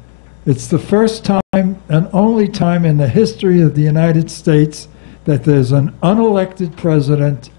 It's the first time and only time in the history of the United States that there's an unelected president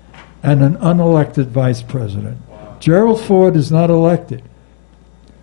and an unelected vice president. Gerald Ford is not elected.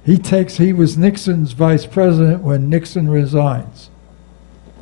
He takes, he was Nixon's vice president when Nixon resigns,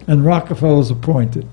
and Rockefeller Rockefeller's appointed.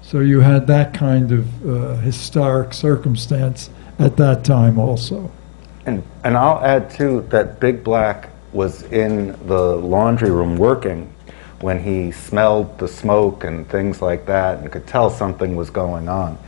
So you had that kind of uh, historic circumstance at that time also. And, and I'll add too that Big Black was in the laundry room working when he smelled the smoke and things like that and could tell something was going on.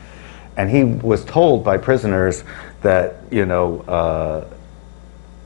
And he was told by prisoners that, you know, uh,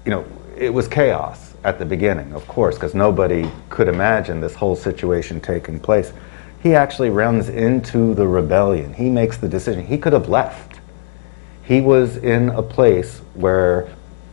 you know, it was chaos at the beginning, of course, because nobody could imagine this whole situation taking place. He actually runs into the rebellion. He makes the decision. He could have left. He was in a place where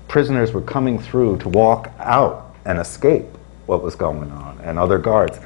prisoners were coming through to walk out and escape what was going on and other guards.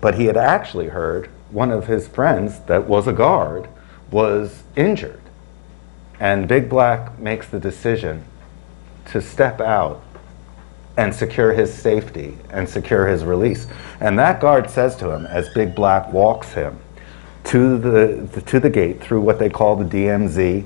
But he had actually heard one of his friends that was a guard was injured. And Big Black makes the decision to step out and secure his safety and secure his release. And that guard says to him as Big Black walks him to the, to the gate through what they call the DMZ,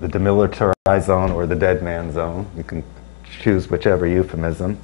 the demilitarized zone or the dead man zone. You can choose whichever euphemism.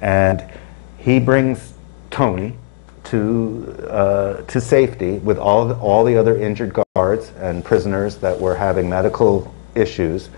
And he brings Tony to, uh, to safety with all the, all the other injured guards and prisoners that were having medical issues.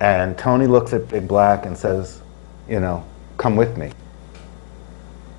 And Tony looks at Big Black and says, you know, come with me.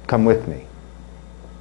Come with me.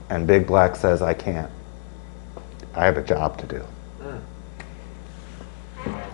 And Big Black says, I can't. I have a job to do.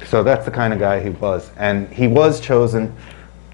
So that's the kind of guy he was. And he was chosen.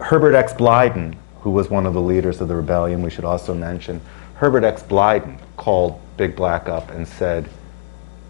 Herbert X. Blyden, who was one of the leaders of the rebellion, we should also mention, Herbert X. Blyden called Big Black up and said,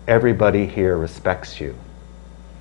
Everybody here respects you.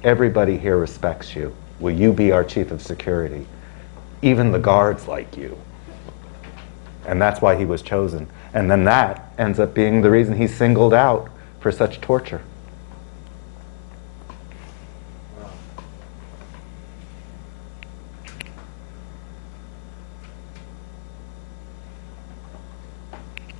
Everybody here respects you. Will you be our chief of security? Even the guards like you. And that's why he was chosen. And then that ends up being the reason he's singled out for such torture.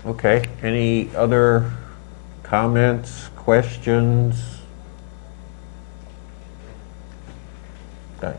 Okay, any other comments, questions? Okay.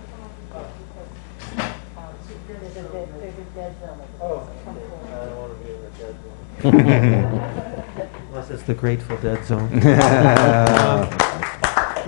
Unless it's the Grateful Dead zone. Um,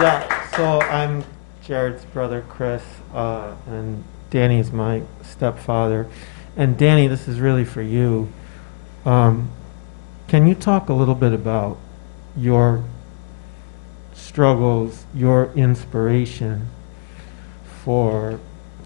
yeah, so I'm Jared's brother, Chris, uh, and Danny is my stepfather. And Danny, this is really for you. Um, can you talk a little bit about your struggles, your inspiration for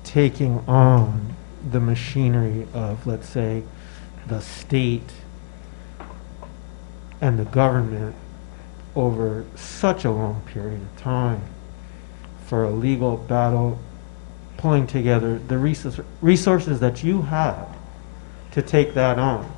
taking on the machinery of, let's say, the state and the government over such a long period of time for a legal battle, pulling together the resource, resources that you had to take that on.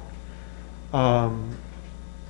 Um,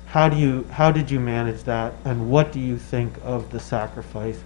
how do you how did you manage that, and what do you think of the sacrifice,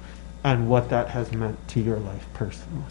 and what that has meant to your life personally?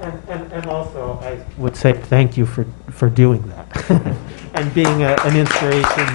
And, and, and also, I would say thank you for, for doing that and being a, an inspiration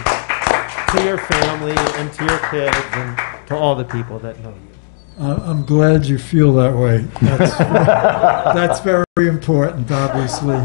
to your family and to your kids and to all the people that know you. I'm glad you feel that way. That's, that's very important, obviously.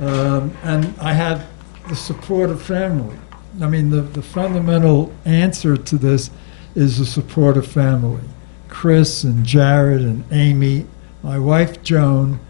Um, and I have the support of family. I mean, the, the fundamental answer to this is the support of family. Chris and Jared and Amy, my wife Joan,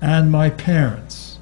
and my parents.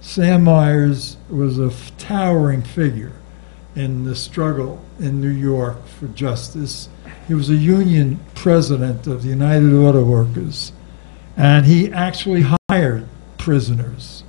Sam Myers was a f- towering figure in the struggle in New York for justice. He was a union president of the United Auto Workers, and he actually hired prisoners.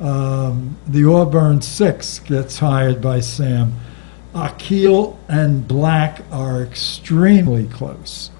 Um, the Auburn Six gets hired by Sam. Akil and Black are extremely close.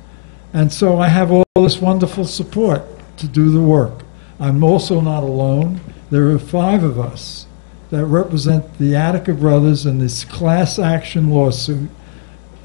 And so I have all this wonderful support to do the work. I'm also not alone. There are five of us that represent the Attica brothers in this class action lawsuit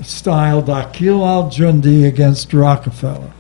styled Akil al Jundi against Rockefeller.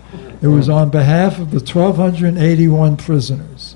It was on behalf of the 1,281 prisoners.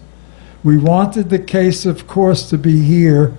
We wanted the case, of course, to be here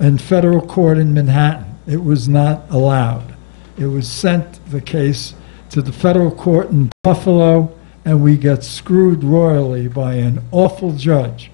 in federal court in Manhattan. It was not allowed. It was sent, the case, to the federal court in Buffalo, and we got screwed royally by an awful judge.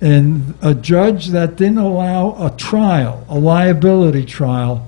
And a judge that didn't allow a trial, a liability trial,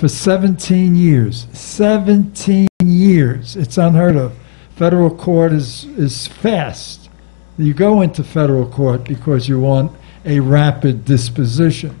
for 17 years. 17 years. It's unheard of. Federal court is, is fast. You go into federal court because you want a rapid disposition.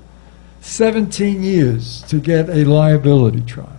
17 years to get a liability trial.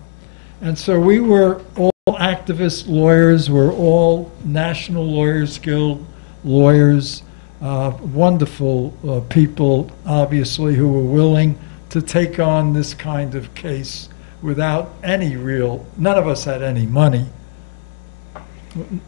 And so we were all activist lawyers, we're all National Lawyers Guild lawyers, uh, wonderful uh, people, obviously, who were willing to take on this kind of case without any real, none of us had any money.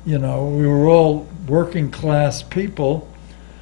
You know, we were all working class people,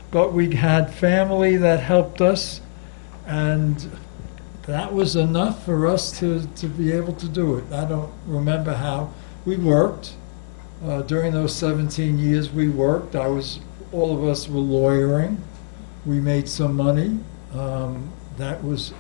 but we had family that helped us, and that was enough for us to, to be able to do it. I don't remember how. We worked. Uh, during those 17 years, we worked. I was, all of us were lawyering. We made some money. Um, that was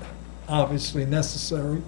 obviously necessary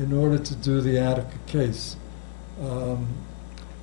in order to do the Attica case. Um,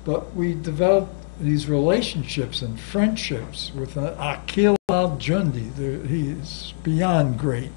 but we developed these relationships and friendships with uh, Akil Al-Jundi. The- He is beyond great.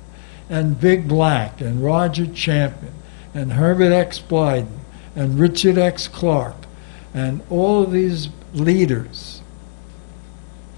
And Big Black and Roger Champion and Herbert X. Blyden and Richard X. Clark and all of these leaders,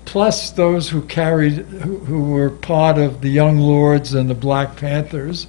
plus those who carried, who, who were part of the Young Lords and the Black Panthers,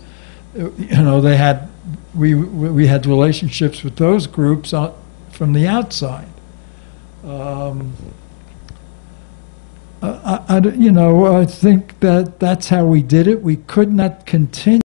uh, you know, they had, we, we had relationships with those groups out from the outside. Um, I, I- you know, I think that that's how we did it. We could not continue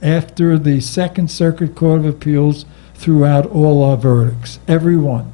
after the Second Circuit Court of Appeals threw out all our verdicts, every one.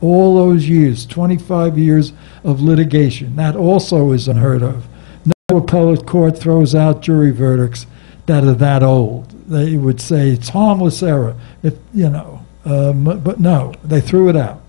All those years, 25 years of litigation. That also is unheard of. No appellate court throws out jury verdicts that are that old. They would say it's harmless error, if, you know, um, but no, they threw it out.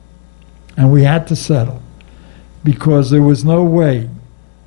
And we had to settle because there was no way,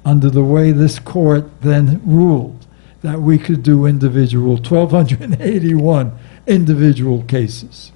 under the way this court then ruled, that we could do individual, 1,281 individual cases.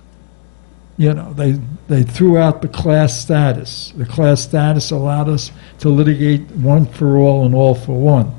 You know, they, they threw out the class status. The class status allowed us to litigate one for all and all for one.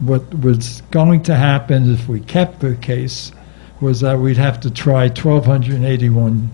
What was going to happen if we kept the case was that we'd have to try 1,281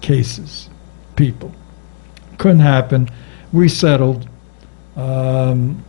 cases, people. Couldn't happen. We settled, um,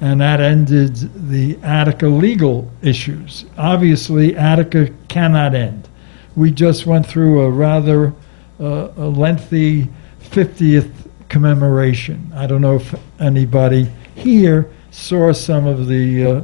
and that ended the Attica legal issues. Obviously, Attica cannot end. We just went through a rather uh, a lengthy 50th commemoration. I don't know if anybody here saw some of the uh,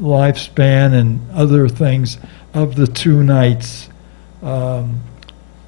lifespan and other things of the two nights. Um,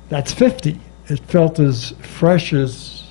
that's 50. It felt as fresh as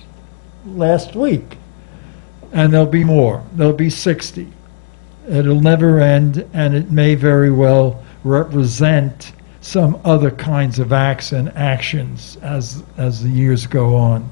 last week. And there'll be more. There'll be 60. It'll never end, and it may very well represent some other kinds of acts and actions as, as the years go on.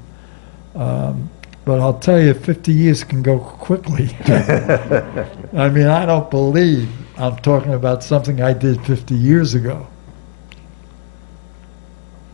Um, but I'll tell you, 50 years can go quickly. I mean, I don't believe I'm talking about something I did 50 years ago.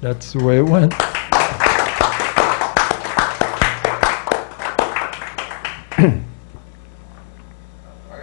That's the way it went. I got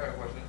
a question.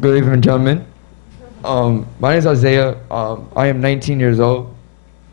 Good evening, gentlemen. Um, my name is Isaiah. Um, I am 19 years old,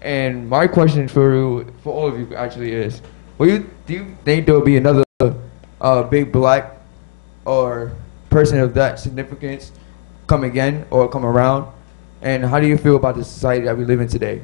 and my question for for all of you, actually is: Will you do you think there will be another uh, big black or person of that significance come again or come around? And how do you feel about the society that we live in today?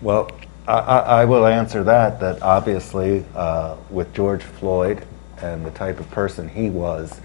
Well, I, I, will answer that, that obviously uh, with George Floyd and the type of person he was,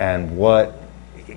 and what,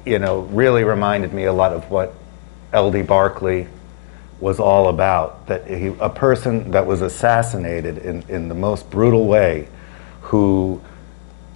you know, really reminded me a lot of what L.D. Barkley was all about. That he, a person that was assassinated in, in the most brutal way, who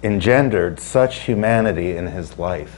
engendered such humanity in his life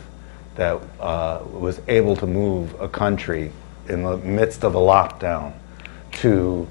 that uh, was able to move a country in the midst of a lockdown to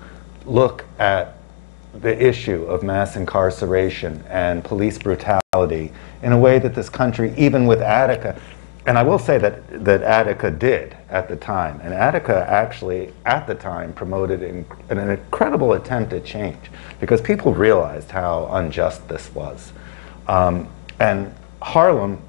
look at the issue of mass incarceration and police brutality in a way that this country, even with Attica, and I will say that, that Attica did at the time, and Attica actually, at the time, promoted in, an incredible attempt at change because people realized how unjust this was. Um, and Harlem,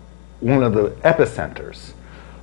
one of the epicenters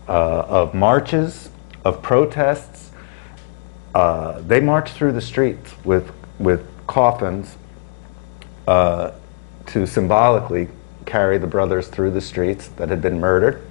uh, of marches, of protests, uh, they marched through the streets with, with coffins uh, to symbolically carry the brothers through the streets that had been murdered.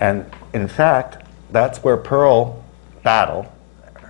And in fact, that's where Pearl Battle,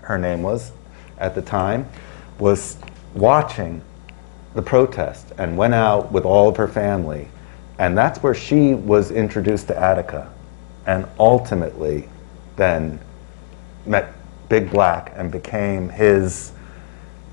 her name was at the time, was watching the protest and went out with all of her family. And that's where she was introduced to Attica and ultimately then met Big Black and became his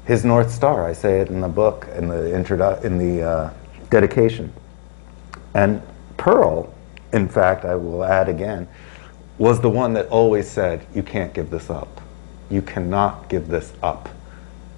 his North Star. I say it in the book, in the, introdu- in the uh, dedication. And Pearl, in fact, I will add again, was the one that always said, You can't give this up. You cannot give this up.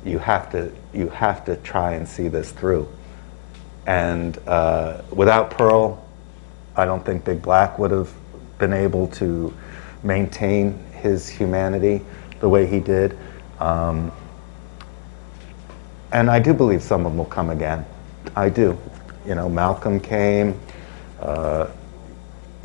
You have to, you have to try and see this through. And uh, without Pearl, I don't think Big Black would have been able to maintain his humanity the way he did. Um, and I do believe someone will come again. I do. You know, Malcolm came, uh,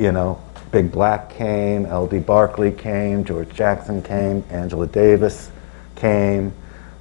you know, Big Black came, L.D. Barkley came, George Jackson came, Angela Davis came,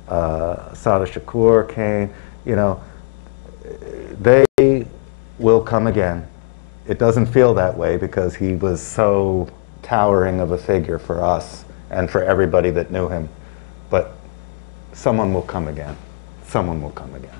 uh, Assata Shakur came. You know, they will come again. It doesn't feel that way because he was so towering of a figure for us and for everybody that knew him. But someone will come again. Someone will come again.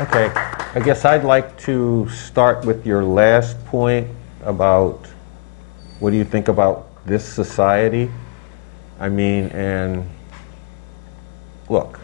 Okay, I guess I'd like to start with your last point about what do you think about this society? I mean, and look,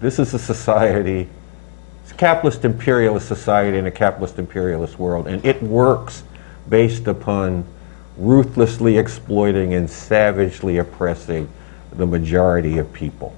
this is a society, it's a capitalist imperialist society in a capitalist imperialist world, and it works based upon ruthlessly exploiting and savagely oppressing the majority of people.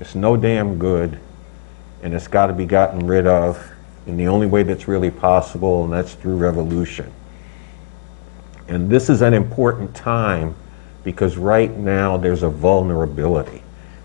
It's no damn good, and it's got to be gotten rid of in the only way that's really possible, and that's through revolution. And this is an important time because right now there's a vulnerability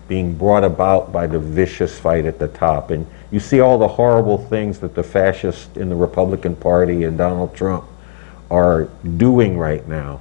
being brought about by the vicious fight at the top. And you see all the horrible things that the fascists in the Republican Party and Donald Trump are doing right now.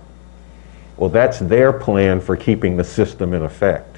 Well, that's their plan for keeping the system in effect.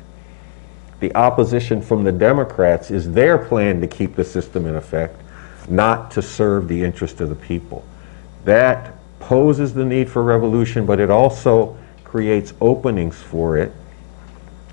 The opposition from the Democrats is their plan to keep the system in effect, not to serve the interest of the people. That poses the need for revolution, but it also creates openings for it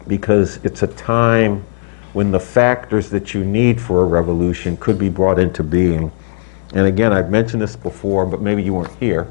because it's a time when the factors that you need for a revolution could be brought into being. And again, I've mentioned this before, but maybe you weren't here.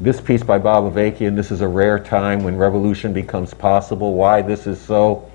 This piece by Bob Avakian, this is a rare time when revolution becomes possible. Why this is so,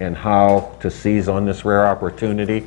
and how to seize on this rare opportunity.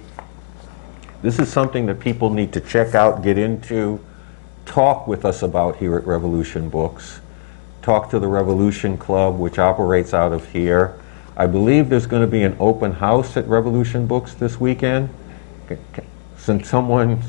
This is something that people need to check out, get into, talk with us about here at Revolution Books. Talk to the Revolution Club, which operates out of here. I believe there's going to be an open house at Revolution Books this weekend. C- someone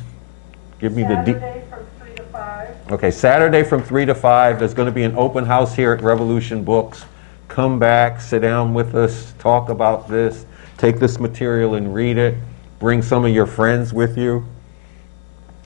give me the de- Saturday from three to five. Okay, Saturday from 3 to 5, there's going to be an open house here at Revolution Books. Come back, sit down with us, talk about this, take this material and read it, bring some of your friends with you,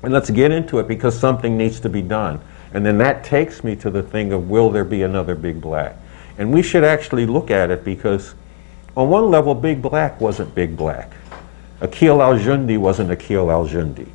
and let's get into it because something needs to be done. And then that takes me to the thing of will there be another Big Black? And we should actually look at it because, on one level, Big Black wasn't Big Black. Akil Al Jundi wasn't Akil Al Jundi.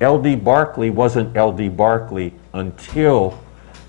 L.D. Barkley wasn't L.D. Barkley until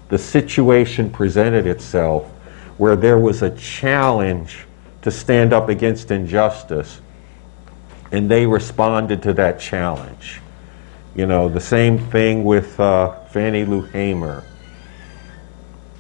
the situation presented itself where there was a challenge to stand up against injustice, and they responded to that challenge. You know, the same thing with uh, Fannie Lou Hamer,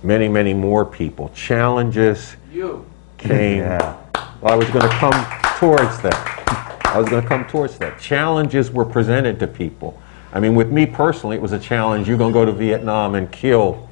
many, many more people. Challenges You. came. Yeah. Well, I was going to come towards that. I was going to come towards that. Challenges were presented to people. I mean, with me personally, it was a challenge. You're going to go to Vietnam and kill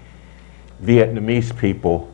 Vietnamese people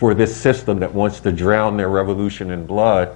for this system that wants to drown their revolution in blood.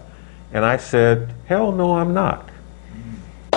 And I said, hell no, I'm not.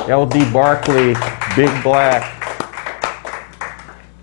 L.D. Barkley, Big Black,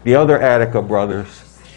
the other Attica brothers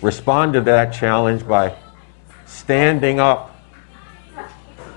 responded to that challenge by standing up.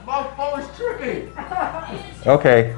My phone's tripping. Okay,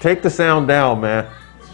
take the sound down, man.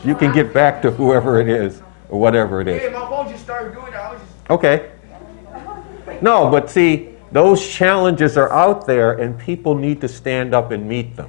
You can get back to whoever it is or whatever it is. my phone just started doing that. I was just. Okay. No, but see, those challenges are out there and people need to stand up and meet them.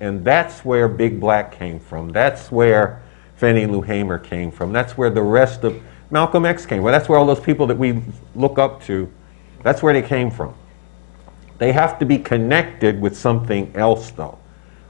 And that's where Big Black came from. That's where Fannie Lou Hamer came from. That's where the rest of Malcolm X came from. That's where all those people that we look up to, that's where they came from. They have to be connected with something else, though.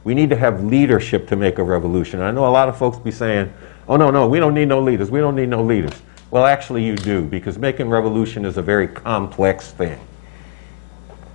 We need to have leadership to make a revolution. I know a lot of folks be saying, oh, no, no, we don't need no leaders. We don't need no leaders. Well, actually, you do, because making revolution is a very complex thing.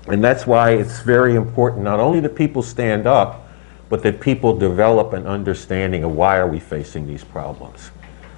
And that's why it's very important not only that people stand up, but that people develop an understanding of why are we facing these problems?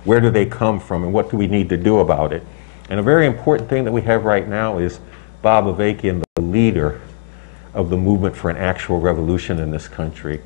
Where do they come from and what do we need to do about it? And a very important thing that we have right now is Bob Avakian, the leader of the movement for an actual revolution in this country,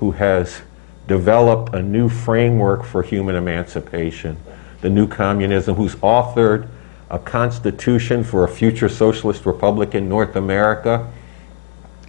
who has developed a new framework for human emancipation, the new communism, who's authored a constitution for a future socialist republic in North America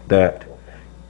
that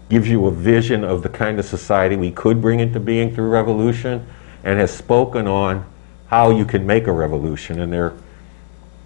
gives you a vision of the kind of society we could bring into being through revolution and has spoken on how you can make a revolution. And they're,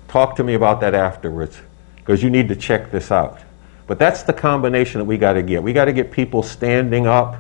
talk to me about that afterwards because you need to check this out. But that's the combination that we got to get. We got to get people standing up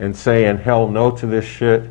and saying hell no to this shit.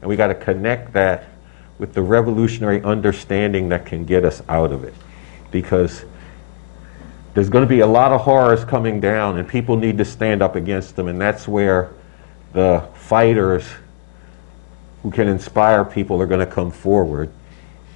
And we got to connect that with the revolutionary understanding that can get us out of it. Because there's going to be a lot of horrors coming down, and people need to stand up against them. And that's where the fighters who can inspire people are going to come forward.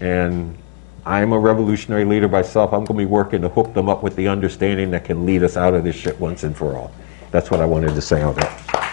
And I'm a revolutionary leader myself. I'm going to be working to hook them up with the understanding that can lead us out of this shit once and for all. That's what I wanted to say on that.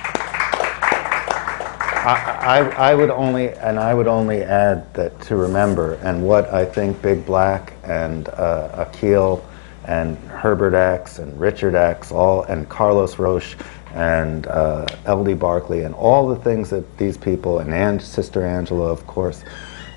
I, I, I would only, and I would only add that to remember, and what I think Big Black and uh, Akil and Herbert X and Richard X, all, and Carlos Roche and uh, L.D. Barkley, and all the things that these people, and, Sister Angela, of course,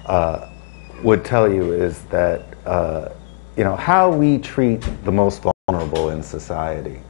uh, would tell you is that, uh, you know, how we treat the most vulnerable in society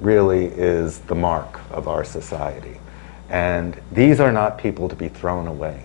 really is the mark of our society. And these are not people to be thrown away.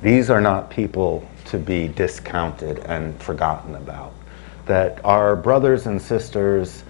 These are not people to be discounted and forgotten about. That our brothers and sisters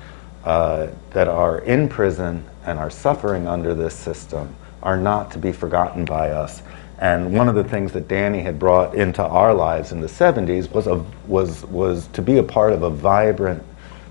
uh, that are in prison and are suffering under this system are not to be forgotten by us. And one of the things that Danny had brought into our lives in the 70s was, a, was, was to be a part of a vibrant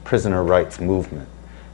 prisoner rights movement.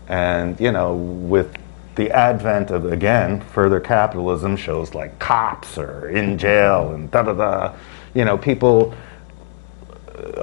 And, you know, with the advent of, again, further capitalism, shows like cops are in jail and da da da, you know, people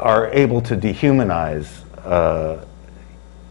are able to dehumanize, uh,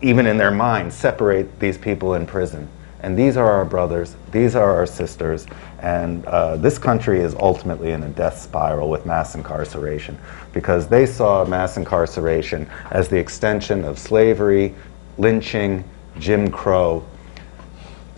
even in their minds, separate these people in prison. And these are our brothers, these are our sisters, and uh, this country is ultimately in a death spiral with mass incarceration because they saw mass incarceration as the extension of slavery, lynching, Jim Crow,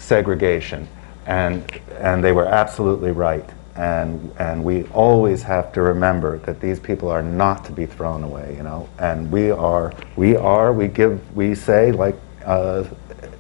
segregation. And, and they were absolutely right. And, and we always have to remember that these people are not to be thrown away, you know. And we are, we are, we give, we say, like uh,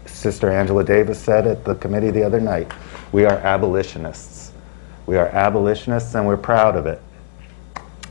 Sister Angela Davis said at the committee the other night, we are abolitionists. We are abolitionists and we're proud of it.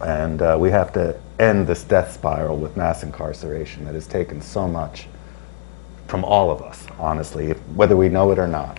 And uh, we have to end this death spiral with mass incarceration that has taken so much from all of us, honestly, whether we know it or not.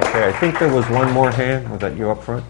Okay, I think there was one more hand. Was that you up front?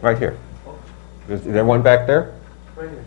Right here. Is there one back there? Right here.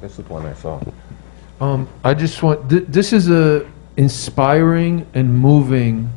This is one I saw. Um, I just want, th- this is a inspiring and moving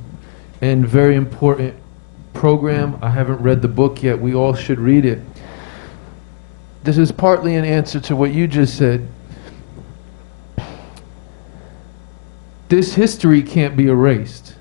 and very important program. I haven't read the book yet. We all should read it. This is partly an answer to what you just said. This history can't be erased.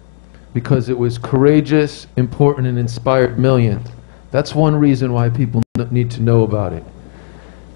because it was courageous, important, and inspired millions. That's one reason why people need to know about it.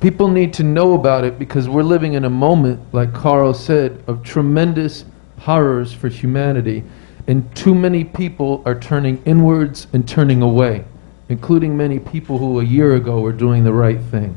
People need to know about it because we're living in a moment, like Carl said, of tremendous horrors for humanity. And too many people are turning inwards and turning away, including many people who a year ago were doing the right thing.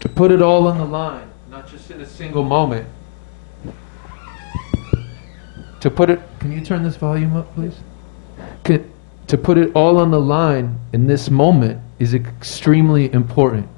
To put it all on the line, not just in a single moment. To put it, can you turn this volume up, please? To put it all on the line in this moment is extremely important.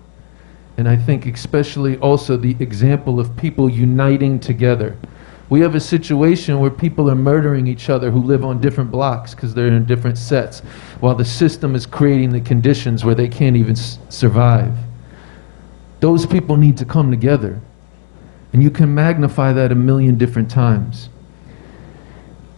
And I think especially also the example of people uniting together. We have a situation where people are murdering each other who live on different blocks because they're in different sets, while the system is creating the conditions where they can't even survive. Those people need to come together. And you can magnify that a million different times.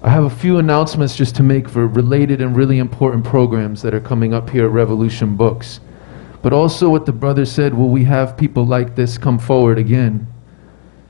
I have a few announcements just to make for related and really important programs that are coming up here at Revolution Books. But also, what the brother said will we have people like this come forward again?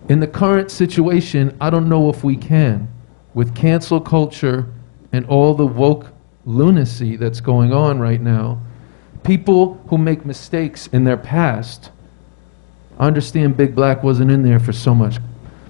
In the current situation, I don't know if we can. With cancel culture and all the woke lunacy that's going on right now, people who make mistakes in their past, I understand Big Black wasn't in there for so much.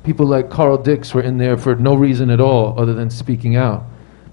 People like Carl Dix were in there for no reason at all other than speaking out.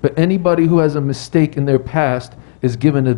But anybody who has a mistake in their past is given a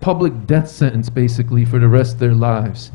public death sentence basically for the rest of their lives.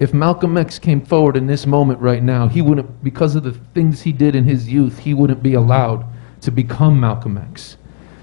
If Malcolm X came forward in this moment right now, he wouldn't, because of the things he did in his youth, he wouldn't be allowed to become Malcolm X.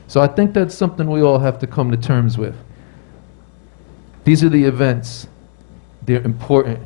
So I think that's something we all have to come to terms with. These are the events. They're important.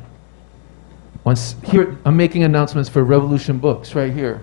Once here, I'm making announcements for Revolution Books right here.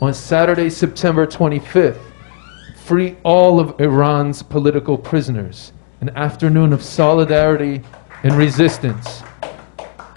On Saturday, September 25th, free all of Iran's political prisoners. An afternoon of solidarity and resistance.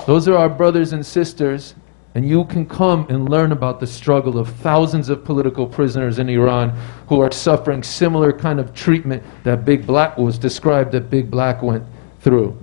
Those are our brothers and sisters, and you can come and learn about the struggle of thousands of political prisoners in Iran who are suffering similar kind of treatment that Big Black was described that Big Black went through.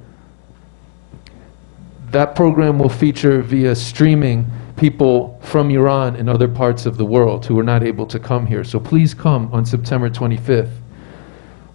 That program will feature via streaming people from Iran and other parts of the world who are not able to come here. So please come on September 25th.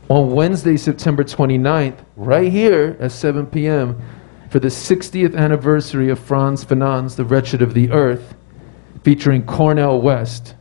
On Wednesday, September 29th, right here at 7 p.m., for the 60th anniversary of Frantz Fanon's The Wretched of the Earth, featuring Cornel West.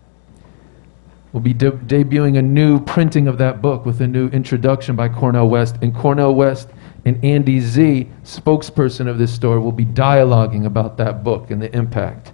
We'll be de- debuting a new printing of that book with a new introduction by Cornel West. And Cornel West and Andy Zee, spokesperson of this store, will be dialoguing about that book and the impact.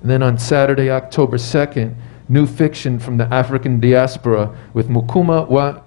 And then on Saturday, October 2nd, new fiction from the African diaspora with Mukoma wa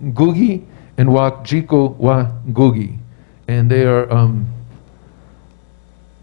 Ngugi and Wanjiku wa Ngugi. And they are, um,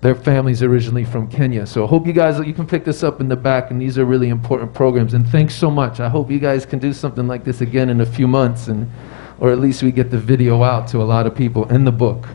their family's originally from Kenya. So I hope you guys, you can pick this up in the back, and these are really important programs. And thanks so much. I hope you guys can do something like this again in a few months, and, or at least we get the video out to a lot of people in the book.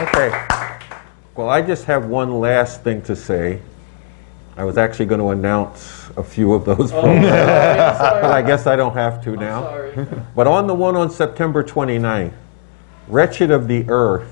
Okay. Well, I just have one last thing to say. I was actually going to announce a few of those programs, but I guess I don't have to now. But on the one on September 29th, Wretched of the Earth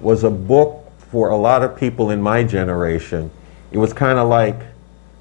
was a book for a lot of people in my generation. It was kind of like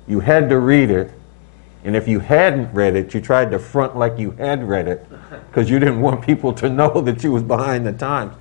you had to read it, and if you hadn't read it, you tried to front like you had read it because you didn't want people to know that you was behind the times.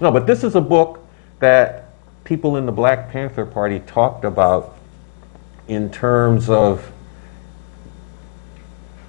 No, but this is a book that people in the Black Panther Party talked about in terms of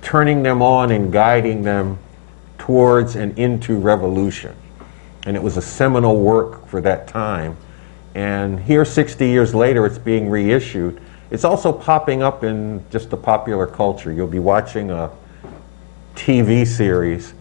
turning them on and guiding them towards and into revolution. And it was a seminal work for that time. And here, 60 years later, it's being reissued. It's also popping up in just the popular culture. You'll be watching a TV series,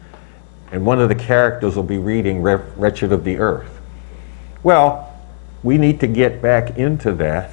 and one of the characters will be reading Re- Wretched of the Earth. Well, we need to get back into that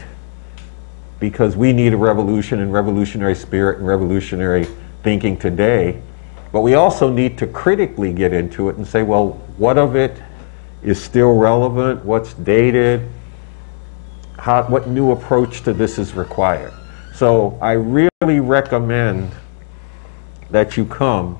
because we need a revolution and revolutionary spirit and revolutionary thinking today. But we also need to critically get into it and say, well, what of it is still relevant? What's dated? How, what new approach to this is required? So I really recommend that you come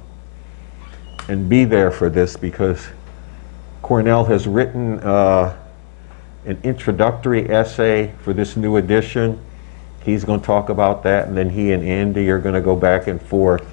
and be there for this because Cornel has written uh, an introductory essay for this new edition. He's going to talk about that, and then he and Andy are going to go back and forth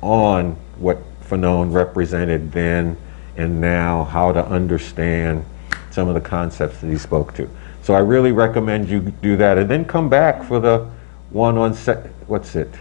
on what Fanon represented then and now, how to understand some of the concepts that he spoke to. So I really recommend you do that, and then come back for the one on, Se- what's it,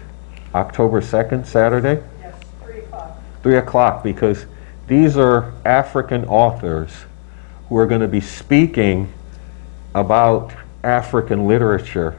October 2nd, Saturday? Yes, 3 o'clock. 3 o'clock, because these are African authors who are going to be speaking about African literature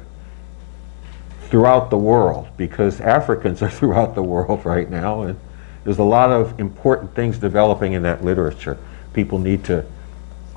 throughout the world, because Africans are throughout the world right now, and there's a lot of important things developing in that literature. People need to,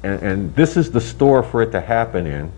and, and this is the store for it to happen in,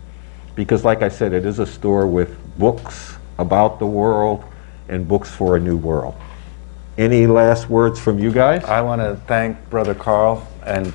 because like I said, it is a store with books about the world and books for a new world. Any last words from you guys? I want to thank Brother Carl and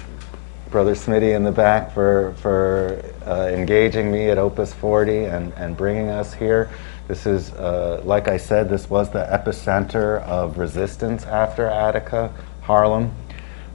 Brother Smitty in the back for, for uh, engaging me at Opus 40 and, and bringing us here. This is, uh, like I said, this was the epicenter of resistance after Attica, Harlem,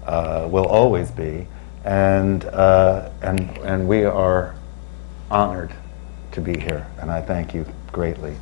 uh, will always be. And, uh, and, and we are honored to be here, and I thank you greatly.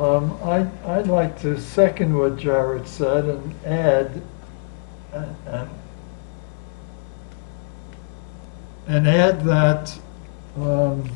Um, I, I'd like to second what Jared said and add, and, and- add that, um,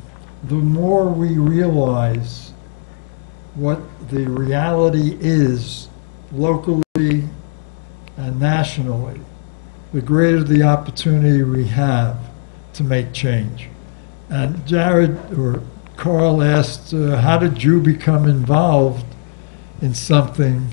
the more we realize what the reality is locally and nationally, the greater the opportunity we have to make change. And Jared or Carl asked, uh, how did you become involved in something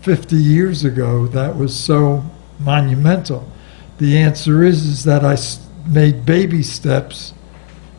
50 years ago that was so monumental? The answer is, is I made baby steps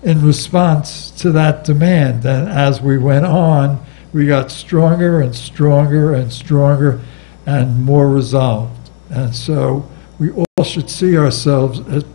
in response to that demand. And as we went on, we got stronger and stronger and stronger and more resolved. And so we all should see ourselves at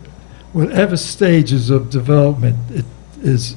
whatever stages of development it is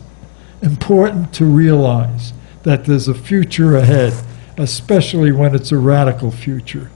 important to realize that there's a future ahead, especially when it's a radical future.